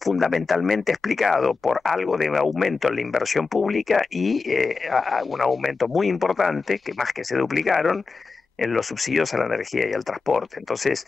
fundamentalmente explicado por algo de aumento en la inversión pública y eh, un aumento muy importante, que más que se duplicaron, en los subsidios a la energía y al transporte. Entonces,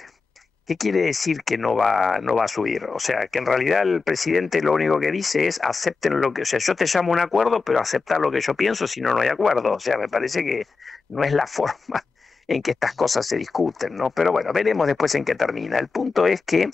¿Qué quiere decir que no va, no va a subir? O sea, que en realidad el presidente lo único que dice es acepten lo que, o sea, yo te llamo a un acuerdo, pero aceptar lo que yo pienso, si no, no hay acuerdo. O sea, me parece que no es la forma en que estas cosas se discuten, ¿no? Pero bueno, veremos después en qué termina. El punto es que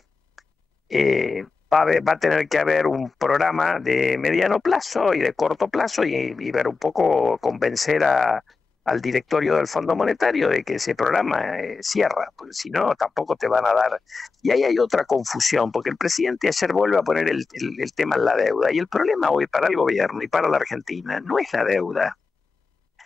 eh, va, a tener que haber un programa de mediano plazo y de corto plazo y ver un poco, convencer a, al directorio del Fondo Monetario de que ese programa eh, cierra, porque si no, tampoco te van a dar. Y ahí hay otra confusión, porque el presidente ayer vuelve a poner el, el- el tema en la deuda, y el problema hoy para el gobierno y para la Argentina no es la deuda.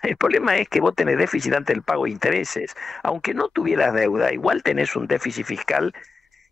El problema es que vos tenés déficit ante el pago de intereses. Aunque no tuvieras deuda, igual tenés un déficit fiscal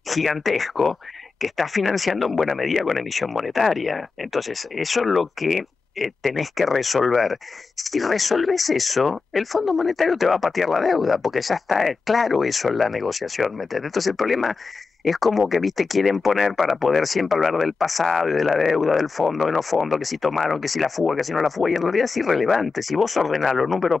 gigantesco que estás financiando en buena medida con emisión monetaria. Entonces, eso es lo que eh, tenés que resolver. Si resolves eso, el Fondo Monetario te va a patear la deuda, porque ya está claro eso en la negociación. ¿me? Entonces, el problema es como que, viste, quieren poner para poder siempre hablar del pasado y de la deuda, del fondo, que no fondo, que si tomaron, que si la fuga, que si no la fuga, y en realidad es irrelevante. Si vos ordenás los números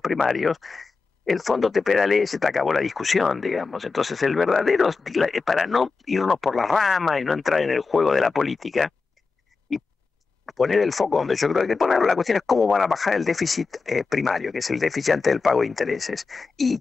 primarios, el fondo te pedalea y se te acabó la discusión, digamos. Entonces, el verdadero, para no irnos por la rama y no entrar en el juego de la política, poner el foco donde yo creo que hay que ponerlo, la cuestión es cómo van a bajar el déficit eh, primario, que es el déficit antes del pago de intereses. Y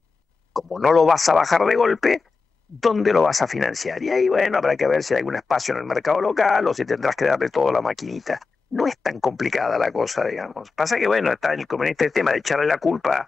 como no lo vas a bajar de golpe, ¿dónde lo vas a financiar? Y ahí, bueno, habrá que ver si hay algún espacio en el mercado local o si tendrás que darle todo a la maquinita. No es tan complicada la cosa, digamos. Pasa que, bueno, está el conveniente tema de echarle la culpa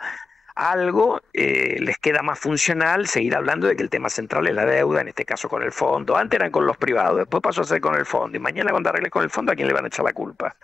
algo, eh, les queda más funcional seguir hablando de que el tema central es la deuda, en este caso con el fondo. Antes eran con los privados, después pasó a ser con el fondo. Y mañana cuando arregles con el fondo, ¿a quién le van a echar la culpa?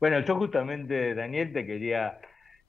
Bueno, yo justamente, Daniel, te quería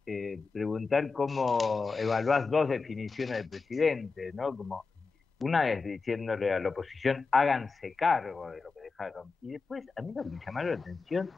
eh, preguntar cómo evaluás dos definiciones del presidente, ¿no? Como una es diciéndole a la oposición, háganse cargo de que dejaron. Y después, a mí lo que me llamaron la atención,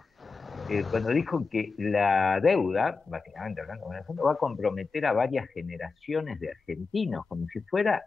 eh, cuando dijo que la deuda, básicamente hablando con el fondo, va a comprometer a varias generaciones de argentinos, como si fuera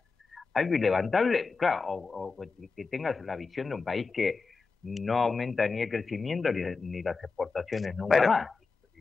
algo ilevantable, claro, o, o que tengas la visión de un país que no aumenta ni el crecimiento ni, ni las exportaciones nunca Bueno, más.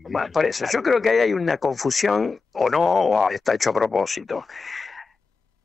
Bueno, por eso, yo creo que ahí hay una confusión o no, o está hecho a propósito.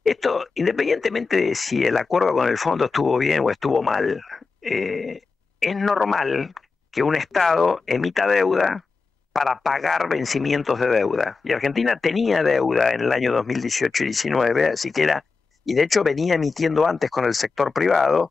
Esto, independientemente de si el acuerdo con el fondo estuvo bien o estuvo mal, eh, es normal que un Estado emita deuda para pagar vencimientos de deuda. Y Argentina tenía deuda en el año 2018 y 19, así que era, y de hecho venía emitiendo antes con el sector privado.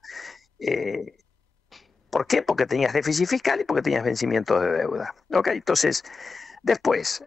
eh, ¿Por qué? Porque tenías déficit fiscal y porque tenías vencimientos de deuda. ¿Ok? Entonces, después,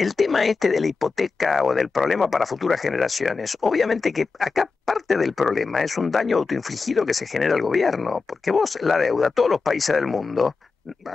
el tema este de la hipoteca o del problema para futuras generaciones, obviamente que acá parte del problema es un daño autoinfligido que se genera al gobierno, porque vos la deuda, todos los países del mundo,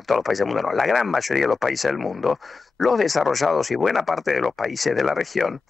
todos los países del mundo no, la gran mayoría de los países del mundo, los desarrollados y buena parte de los países de la región,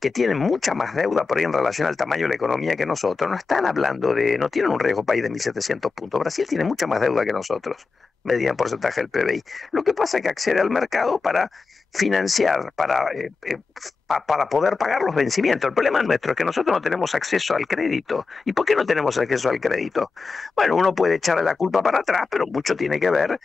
que tienen mucha más deuda por ahí en relación al tamaño de la economía que nosotros, no están hablando de, no tienen un riesgo país de 1.700 puntos. Brasil tiene mucha más deuda que nosotros, medida en porcentaje del PBI. Lo que pasa es que accede al mercado para financiar, para, eh, eh, pa- para poder pagar los vencimientos. El problema nuestro es que nosotros no tenemos acceso al crédito. ¿Y por qué no tenemos acceso al crédito? Bueno, uno puede echarle la culpa para atrás, pero mucho tiene que ver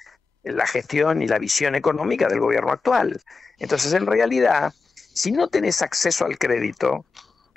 la gestión y la visión económica del gobierno actual. Entonces, en realidad, si no tenés acceso al crédito,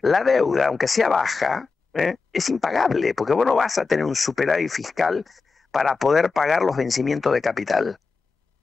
la deuda, aunque sea baja, ¿eh? es impagable, porque vos no vas a tener un superávit fiscal para poder pagar los vencimientos de capital.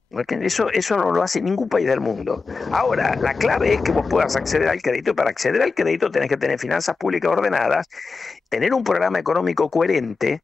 Porque Eso, eso no lo hace ningún país del mundo. Ahora, la clave es que vos puedas acceder al crédito y para acceder al crédito tenés que tener finanzas públicas ordenadas, tener un programa económico coherente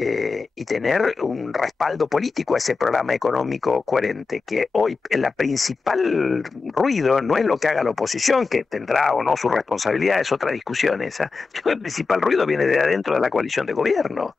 eh, y tener un respaldo político a ese programa económico coherente, que hoy el principal ruido no es lo que haga la oposición, que tendrá o no su responsabilidad, es otra discusión esa. El principal ruido viene de adentro de la coalición de gobierno.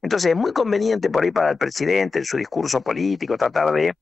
Entonces es muy conveniente por ahí para el presidente en su discurso político tratar de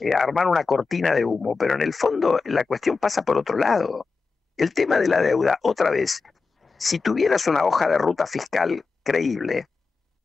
eh, armar una cortina de humo, pero en el fondo la cuestión pasa por otro lado. El tema de la deuda, otra vez, si tuvieras una hoja de ruta fiscal creíble,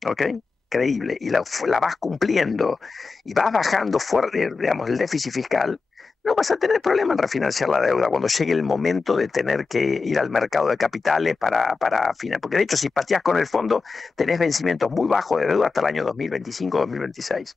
¿ok? Creíble, y la, vas cumpliendo y vas bajando fuerte, digamos, el déficit fiscal, no vas a tener problema en refinanciar la deuda cuando llegue el momento de tener que ir al mercado de capitales para, para financiar. Porque de hecho, si pateás con el fondo, tenés vencimientos muy bajos de deuda hasta el año 2025-2026.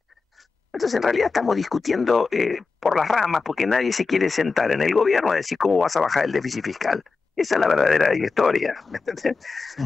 Entonces, en realidad estamos discutiendo eh, por las ramas, porque nadie se quiere sentar en el gobierno a decir cómo vas a bajar el déficit fiscal. Esa es la verdadera historia. ¿me entendés?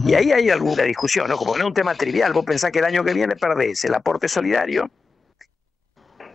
Y ahí hay alguna discusión, ¿no? Como no es un tema trivial, vos pensás que el año que viene perdés el aporte solidario,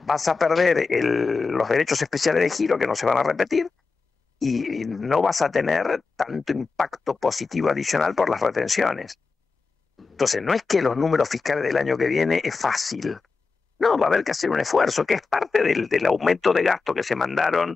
vas a perder el- los derechos especiales de giro que no se van a repetir y, y no vas a tener tanto impacto positivo adicional por las retenciones. Entonces, no es que los números fiscales del año que viene es fácil. No, va a haber que hacer un esfuerzo, que es parte del, del aumento de gasto que se mandaron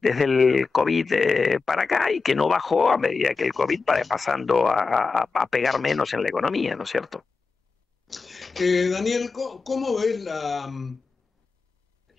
desde el COVID eh, para acá y que no bajó a medida que el COVID va pasando a, a- pegar menos en la economía, ¿no es cierto? Eh, Daniel, ¿cómo, ves la mm,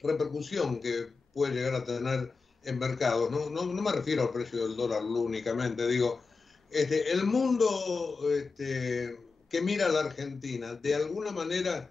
repercusión que puede llegar a tener en mercados? No, no, no me refiero al precio del dólar únicamente, digo, este, el mundo este, que mira a la Argentina, ¿de alguna manera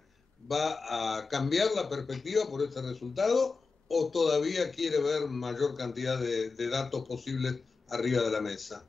va a cambiar la perspectiva por este resultado o todavía quiere ver mayor cantidad de, de datos posibles arriba de la mesa?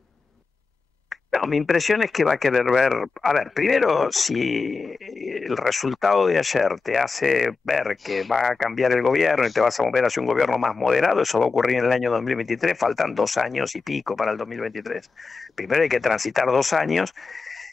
No, mi impresión es que va a querer ver, a ver, primero, si el resultado de ayer te hace ver que va a cambiar el gobierno y te vas a mover hacia un gobierno más moderado, eso va a ocurrir en el año 2023, faltan dos años y pico para el 2023. Primero hay que transitar dos años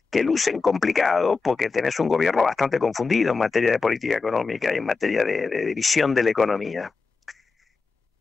que lucen complicados porque tenés un gobierno bastante confundido en materia de política económica y en materia de, de división de la economía.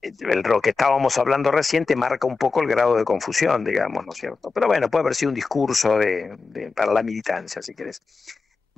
El, lo que estábamos hablando reciente marca un poco el grado de confusión, digamos, ¿no es cierto? Pero bueno, puede haber sido un discurso de, de- para la militancia, si querés.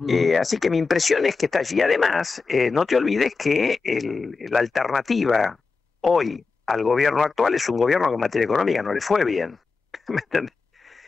Eh, así que mi impresión es que está allí. Además, eh, no te olvides que el- la alternativa hoy al gobierno actual es un gobierno que en materia económica no le fue bien. ¿Me entendés?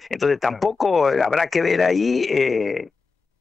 Entonces tampoco habrá que ver ahí eh,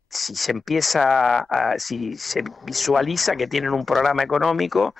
si se empieza, a- si se visualiza que tienen un programa económico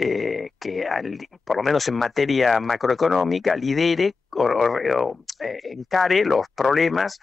eh, que al- por lo menos en materia macroeconómica lidere o, o- o, eh, encare los problemas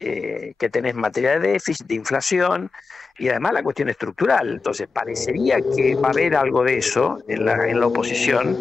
eh, que tenés en materia de déficit, de inflación y además la cuestión estructural. Entonces parecería que va a haber algo de eso en la, en la oposición,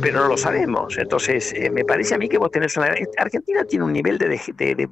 pero no lo sabemos. Entonces eh, me parece a mí que vos tenés una... Argentina tiene un nivel de, de- de-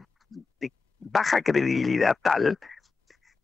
de- baja credibilidad tal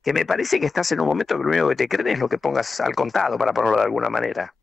que me parece que estás en un momento que lo único que te creen es lo que pongas al contado, para ponerlo de alguna manera.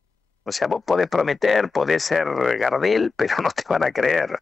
O sea, vos podés prometer, podés ser Gardel, pero no te van a creer.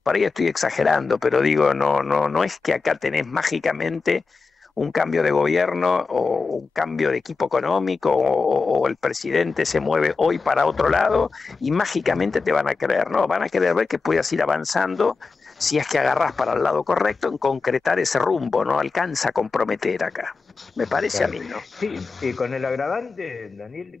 Por ahí estoy exagerando, pero digo, no, no, no es que acá tenés mágicamente un cambio de gobierno o un cambio de equipo económico o, o el presidente se mueve hoy para otro lado y mágicamente te van a creer, ¿no? Van a querer ver que puedas ir avanzando si es que agarras para el lado correcto en concretar ese rumbo, no alcanza a comprometer acá. Me parece a mí, ¿no? Sí, y con el agravante, Daniel,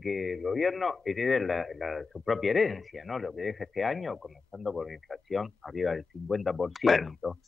que el gobierno herede la- la- su propia herencia, ¿no? Lo que deja este año, comenzando por una inflación arriba del 50%.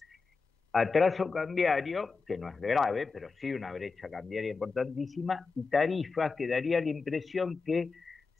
Atraso cambiario, que no es grave, pero sí una brecha cambiaria importantísima, y tarifas que daría la impresión que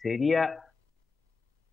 sería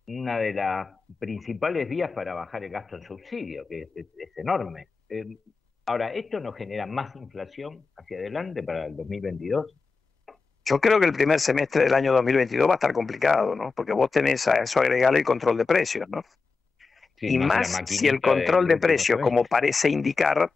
una de las principales vías para bajar el gasto en subsidio, que es, es- es enorme. Eh, ahora, ¿esto no genera más inflación hacia adelante para el 2022? Yo creo que el primer semestre del año 2022 va a estar complicado, ¿no? Porque vos tenés a eso agregarle el control de precios, ¿no? Sí, y más si el control de último precios, como parece indicar,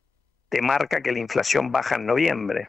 te marca que la inflación baja en noviembre.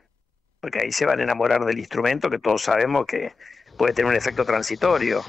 Porque ahí se van a enamorar del instrumento que todos sabemos que puede tener un efecto transitorio.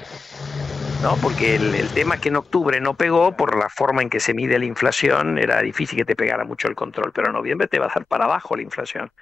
¿No? Porque el, tema es que en octubre no pegó por la forma en que se mide la inflación, era difícil que te pegara mucho el control, pero en noviembre te va a dar para abajo la inflación.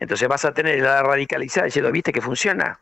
Entonces vas a tener la radicalizada diciendo, ¿viste que funciona?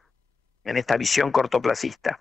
En esta visión cortoplacista.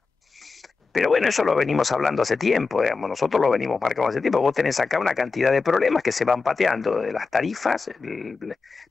Pero bueno, eso lo venimos hablando hace tiempo, digamos, nosotros lo venimos marcando hace tiempo. Vos tenés acá una cantidad de problemas que se van pateando de las tarifas,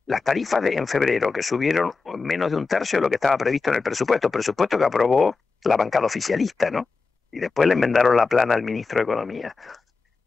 las tarifas de, en febrero que subieron menos de un tercio de lo que estaba previsto en el presupuesto, presupuesto que aprobó la bancada oficialista, ¿no? Y después le enmendaron la plana al ministro de Economía.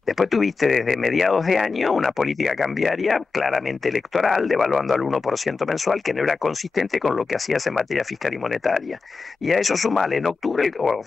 Después tuviste desde mediados de año una política cambiaria claramente electoral, devaluando al 1% mensual, que no era consistente con lo que hacías en materia fiscal y monetaria. Y a eso sumale en octubre, o,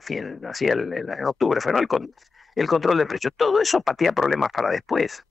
fin- así en octubre fue, ¿no? el, el control de precios. Todo eso patea problemas para después.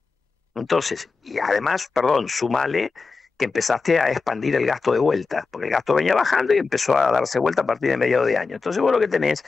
Entonces, y además, perdón, sumale que empezaste a expandir el gasto de vuelta, porque el gasto venía bajando y empezó a darse vuelta a partir de mediados de año. Entonces, vos lo que tenés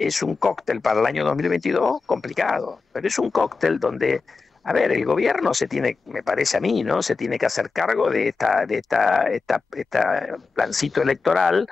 es un cóctel para el año 2022 complicado, pero es un cóctel donde, a ver, el gobierno se tiene, me parece a mí, ¿no? Se tiene que hacer cargo de esta, de esta, esta, esta plancito electoral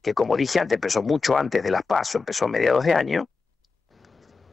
que, como dije antes, empezó mucho antes de las PASO, empezó a mediados de año,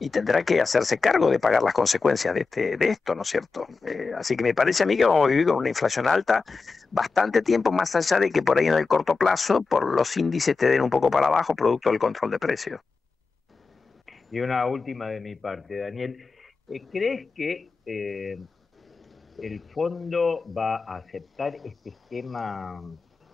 y tendrá que hacerse cargo de pagar las consecuencias de, este, de esto, ¿no es cierto? Eh, así que me parece a mí que vamos a vivir con una inflación alta bastante tiempo, más allá de que por ahí en el corto plazo, por los índices te den un poco para abajo, producto del control de precios. Y una última de mi parte, Daniel. Eh, ¿Crees que eh, el fondo va a aceptar este esquema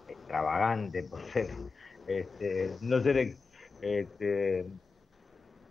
extravagante por ser, este, no ser este,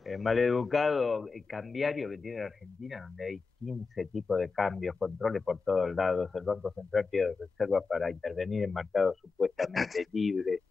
eh, maleducado eh, cambiario que tiene la Argentina, donde hay 15 tipos de cambios, controles por todos lados, el Banco Central tiene reservas para intervenir en mercados supuestamente libres,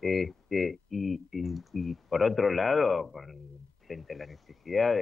este, y, y- y por otro lado, con, frente a la necesidad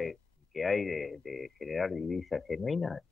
que hay de, generar divisas genuinas,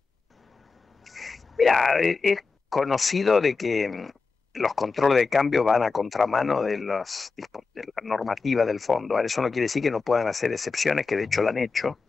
Mira, e- es conocido de que mm, los controles de cambio van a contramano de, las de la normativa del fondo. Eso no quiere decir que no puedan hacer excepciones, que de hecho lo han hecho.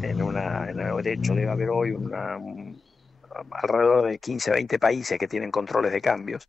En una, en de hecho, debe haber hoy una, un- alrededor de 15, 20 países que tienen controles de cambios.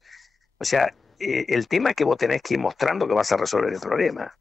O sea, eh, el tema es que vos tenés que ir mostrando que vas a resolver el problema.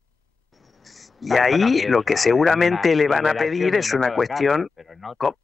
Y Ah, ahí lo que seguramente le van a pedir es una cuestión cambios, pero no ¿Cómo?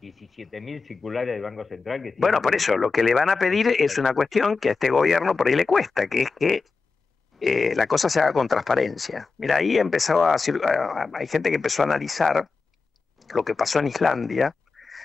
17.000 circulares del Banco Central que Bueno, por eso, lo que le van a pedir es una cuestión que a este gobierno por ahí le cuesta, que es que eh, la cosa se haga con transparencia. Mira, ahí empezó a- a- hay gente que empezó a analizar lo que pasó en Islandia,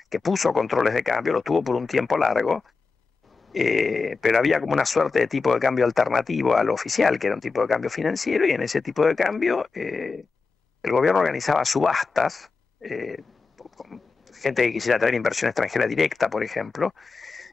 que puso controles de cambio, lo tuvo por un tiempo largo, eh, pero había como una suerte de tipo de cambio alternativo al oficial, que era un tipo de cambio financiero, y en ese tipo de cambio eh, el gobierno organizaba subastas, eh, con gente que quisiera traer inversión extranjera directa, por ejemplo,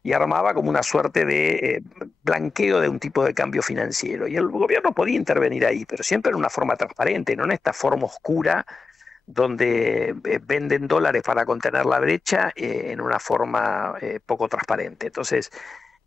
y armaba como una suerte de blanqueo de un tipo de cambio financiero. Y el gobierno podía intervenir ahí, pero siempre en una forma transparente, no en esta forma oscura donde venden dólares para contener la brecha en una forma poco transparente. Entonces,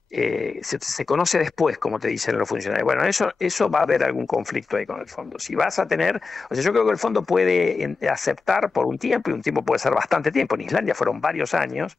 eh, se, se conoce después, como te dicen los funcionarios. Bueno, eso, eso va a haber algún conflicto ahí con el fondo. Si vas a tener, o sea, yo creo que el fondo puede aceptar por un tiempo, y un tiempo puede ser bastante tiempo. En Islandia fueron varios años,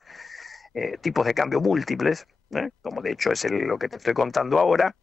eh, tipos de cambio múltiples, ¿eh? como de hecho es lo que te estoy contando ahora,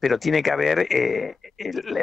pero tiene que haber eh,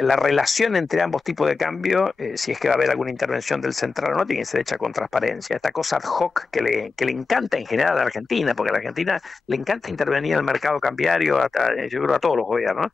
la relación entre ambos tipos de cambio, eh, si es que va a haber alguna intervención del central o no, tiene que ser hecha con transparencia. Esta cosa ad hoc que le, que le encanta en general a la Argentina, porque a la Argentina le encanta intervenir en el mercado cambiario, a- a- yo creo a todos los gobiernos,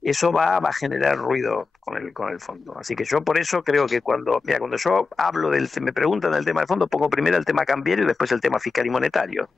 eso va, va a generar ruido con el, con el fondo. Así que yo por eso creo que cuando, mira, cuando yo hablo del, me preguntan del tema del fondo, pongo primero el tema cambiario y después el tema fiscal y monetario.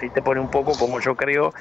Ahí te pone un poco como yo creo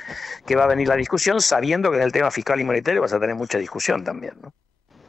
que va a venir la discusión, sabiendo que en el tema fiscal y monetario vas a tener mucha discusión también. ¿no?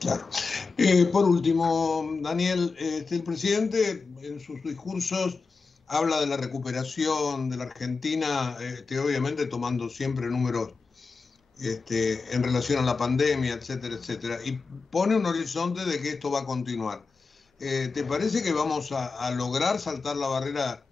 Claro. Eh, por último, Daniel, este, el presidente en sus discursos habla de la recuperación de la Argentina, este, obviamente tomando siempre números este, en relación a la pandemia, etcétera, etcétera, y pone un horizonte de que esto va a continuar. Eh, ¿Te parece que vamos a, a lograr saltar la barrera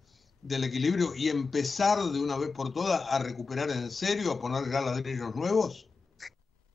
del equilibrio y empezar de una vez por todas a recuperar en serio, a poner ladrillos nuevos?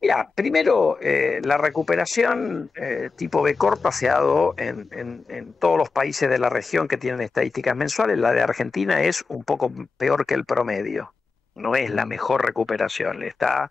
Mira, primero, eh, la recuperación eh, tipo B corta se ha dado en todos los países de la región que tienen estadísticas mensuales. La de Argentina es un poco peor que el promedio. No es la mejor recuperación. Está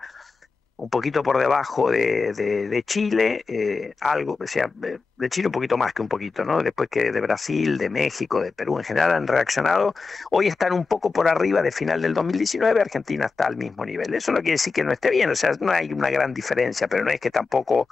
un poquito por debajo de, de- Chile, eh, algo, o sea, de Chile un poquito más que un poquito, ¿no? Después que de Brasil, de México, de Perú en general han reaccionado. Hoy están un poco por arriba de final del 2019, Argentina está al mismo nivel. Eso no quiere decir que no esté bien, o sea, no hay una gran diferencia, pero no es que tampoco,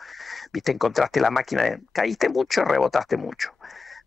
viste, encontraste la máquina, de- caíste mucho, rebotaste mucho.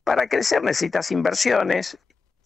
Para crecer necesitas inversiones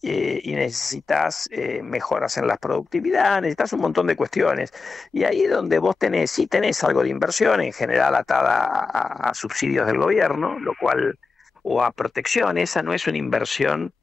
eh, y necesitas eh, mejoras en la productividad, necesitas un montón de cuestiones. Y ahí donde vos tenés, sí tenés algo de inversión, en general atada a, subsidios del gobierno, lo cual, o a protección, esa no es una inversión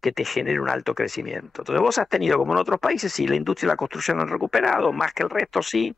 que te genere un alto crecimiento. Entonces vos has tenido, como en otros países, sí, la industria y la construcción han recuperado, más que el resto sí,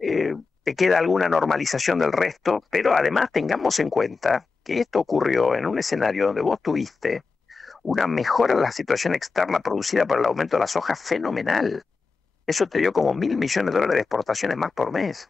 eh, te queda alguna normalización del resto, pero además tengamos en cuenta que esto ocurrió en un escenario donde vos tuviste una mejora en la situación externa producida por el aumento de la soja fenomenal. Eso te dio como mil millones de dólares de exportaciones más por mes.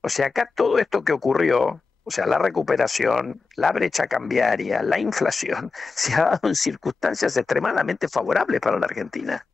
O sea, acá todo esto que ocurrió, o sea, la recuperación, la brecha cambiaria, la inflación, se ha dado en circunstancias extremadamente favorables para la Argentina.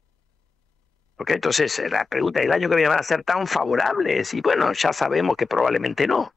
¿Ok? Entonces, eh, la pregunta del año que viene van a ser tan favorables, y bueno, ya sabemos que probablemente no.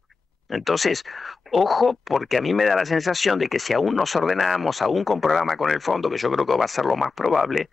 Entonces, ojo, porque a mí me da la sensación de que si aún nos ordenamos, aún con programa con el fondo, que yo creo que va a ser lo más probable,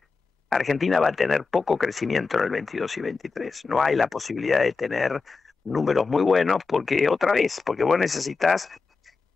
Argentina va a tener poco crecimiento en el 22 y 23. No hay la posibilidad de tener números muy buenos porque, otra vez, porque vos necesitas,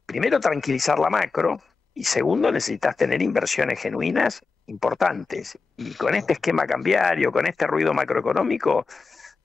primero, tranquilizar la macro y segundo, necesitas tener inversiones genuinas importantes. Y con este esquema cambiario, con este ruido macroeconómico,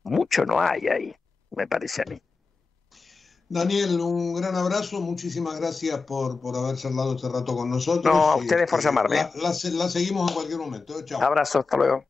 mucho no hay ahí, me parece a mí. Daniel, un gran abrazo, muchísimas gracias por, por haber charlado este rato con nosotros. No, a Y, ustedes por eh, llamarme. La, la se- la seguimos en cualquier momento. eh, Chao. Abrazo, hasta luego.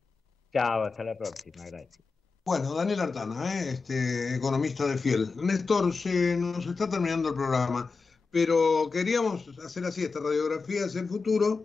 Chao, hasta la próxima, gracias. Bueno, Daniel Artana, ¿eh? este, economista de Fiel. Néstor, se nos está terminando el programa, pero queríamos hacer así esta radiografía hacia el futuro.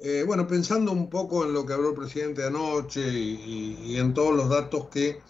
eh, bueno, pensando un poco en lo que habló el presidente anoche y, y- y en todos los datos que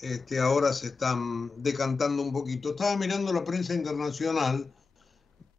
este, ahora se están decantando un poquito. Estaba mirando la prensa internacional,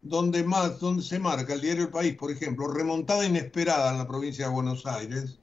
donde más, donde se marca el diario El País, por ejemplo, remontada inesperada en la provincia de Buenos Aires.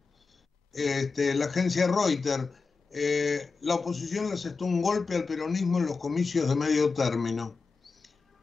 Este, la agencia Reuters, eh, la oposición le asestó un golpe al peronismo en los comicios de medio término.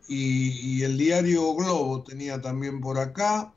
Y, el diario Globo tenía también por acá.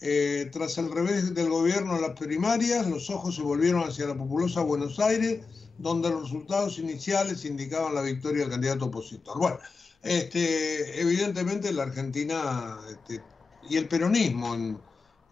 eh, tras el revés del gobierno en las primarias, los ojos se volvieron hacia la populosa Buenos Aires, donde los resultados iniciales indicaban la victoria del candidato opositor. Bueno, este, evidentemente la Argentina este, y el peronismo en,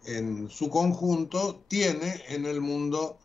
en su conjunto tiene en el mundo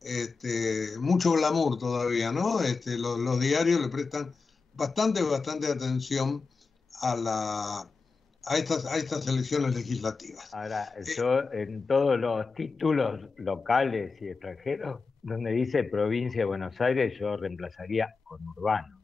este, mucho glamour todavía, ¿no? Este, los, los diarios le prestan bastante, bastante atención a, la, a, estas, a estas elecciones legislativas. Ahora, yo en todos los títulos locales y extranjeros, donde dice provincia de Buenos Aires, yo reemplazaría con urbano.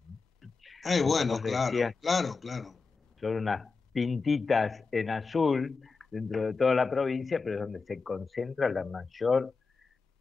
Eh, bueno, claro, decías- claro, claro. Son unas pintitas en azul dentro de toda la provincia, pero es donde se concentra la mayor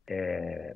eh,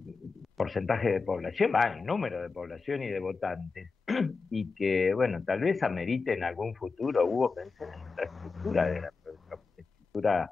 porcentaje de población, va, y número de población y de votantes, y que, bueno, tal vez amerite en algún futuro, hubo pensar en la estructura de la, la estructura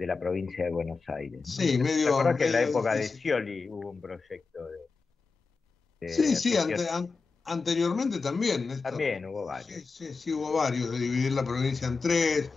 de la provincia de Buenos Aires. ¿no? Sí, ¿Te medio- que en la medio época de. Scioli hubo un proyecto de... de Sí, sí, asociación? ante- an- anteriormente también. Néstor. También hubo varios. Sí, sí, sí, hubo varios, de dividir la provincia en tres.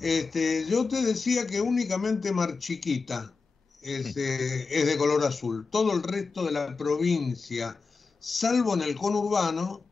Este, yo te decía que únicamente Mar Chiquita es, eh, es de color azul. Todo el resto de la provincia, salvo en el conurbano,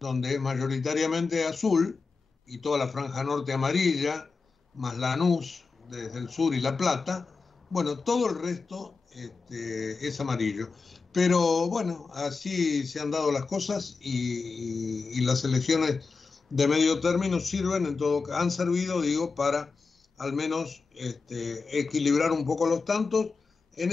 donde es mayoritariamente azul, y toda la franja norte amarilla, más Lanús desde el sur y La Plata, bueno, todo el resto este, es amarillo. Pero bueno, así se han dado las cosas y, las elecciones de medio término sirven en todo, han servido, digo, para al menos este, equilibrar un poco los tantos en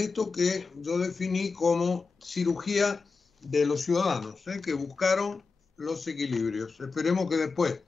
esto que yo definí como cirugía de los ciudadanos, ¿eh? que buscaron los equilibrios. Esperemos que después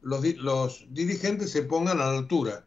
los dirigentes se pongan a la altura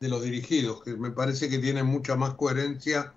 de los dirigidos, que me parece que tienen mucha más coherencia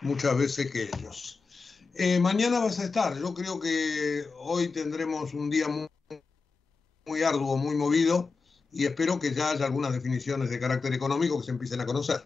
muchas veces que ellos. Eh, mañana vas a estar, yo creo que hoy tendremos un día muy, muy arduo, muy movido, y espero que ya haya algunas definiciones de carácter económico que se empiecen a conocer.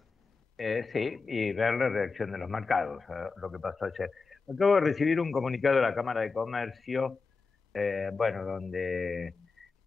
Eh, sí, y ver la reacción de los mercados, a lo que pasó ayer. Acabo de recibir un comunicado de la Cámara de Comercio, eh, bueno, donde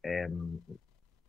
eh,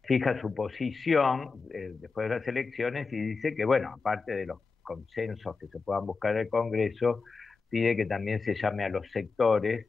fija su posición eh, después de las elecciones y dice que, bueno, aparte de los consensos que se puedan buscar en el Congreso, pide que también se llame a los sectores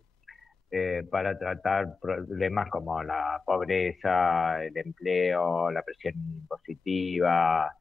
eh, para tratar problemas como la pobreza, el empleo, la presión impositiva,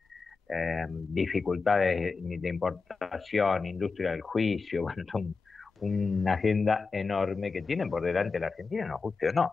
eh, dificultades de importación, industria del juicio, bueno, son una agenda enorme que tienen por delante la Argentina, nos guste o no.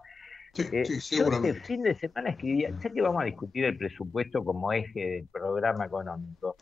Sí, Eh, sí, yo seguramente. este fin de semana escribía, ya que vamos a discutir el presupuesto como eje del programa económico,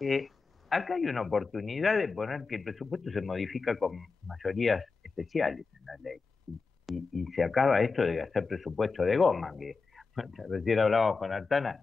eh, acá hay una oportunidad de poner que el presupuesto se modifica con mayorías especiales en la ley. Y, y- y se acaba esto de hacer presupuesto de goma, que recién hablábamos con Artana.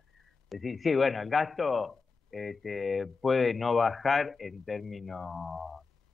Decir, sí, bueno, el gasto este, puede no bajar en términos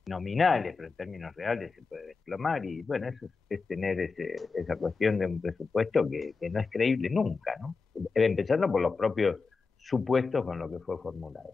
nominales, pero en términos reales se puede desplomar y bueno, eso es, es tener ese- esa cuestión de un presupuesto que, que no es creíble nunca, ¿no? Empezando por los propios supuestos con lo que fue formulado.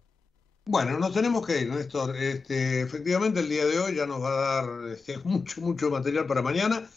Bueno, nos tenemos que ir, Néstor. Este, efectivamente, el día de hoy ya nos va a dar este, mucho, mucho material para mañana.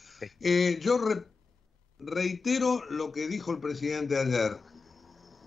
Eh, yo re- reitero lo que dijo el presidente ayer.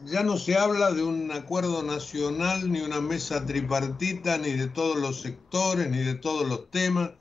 Ya no se habla de un acuerdo nacional, ni una mesa tripartita, ni de todos los sectores, ni de todos los temas.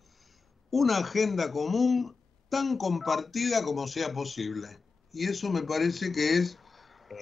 Una agenda común tan compartida como sea posible. Y eso me parece que es,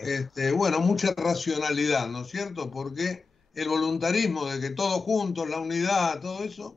este, bueno, mucha racionalidad, ¿no es cierto? Porque el voluntarismo de que todos juntos, la unidad, todo eso,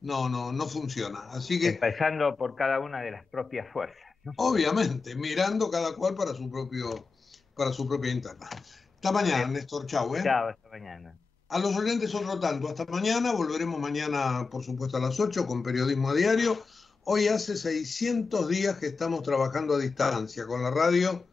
no, no, no funciona. Así que Empezando por cada una de las propias fuerzas. Obviamente, mirando cada cual para su propio, para su propia interna. Hasta mañana, Néstor. Chau, ¿eh? Chao, hasta mañana. A los oyentes otro tanto. Hasta mañana. Volveremos mañana, por supuesto, a las 8 con Periodismo a Diario. Hoy hace 600 días que estamos trabajando a distancia con la radio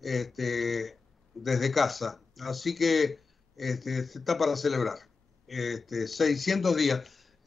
este, desde casa. Así que este, está para celebrar. Este, 600 días.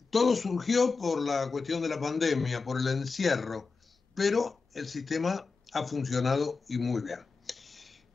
Todo surgió por la cuestión de la pandemia, por el encierro, pero el sistema ha funcionado y muy bien.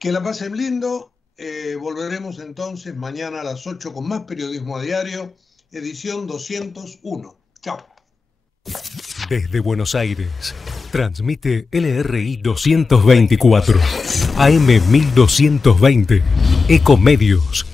Que la pasen lindo. Eh, volveremos entonces mañana a las 8 con más periodismo a diario, edición 201. Chao. Desde Buenos Aires, transmite LRI 224, AM 1220, Ecomedios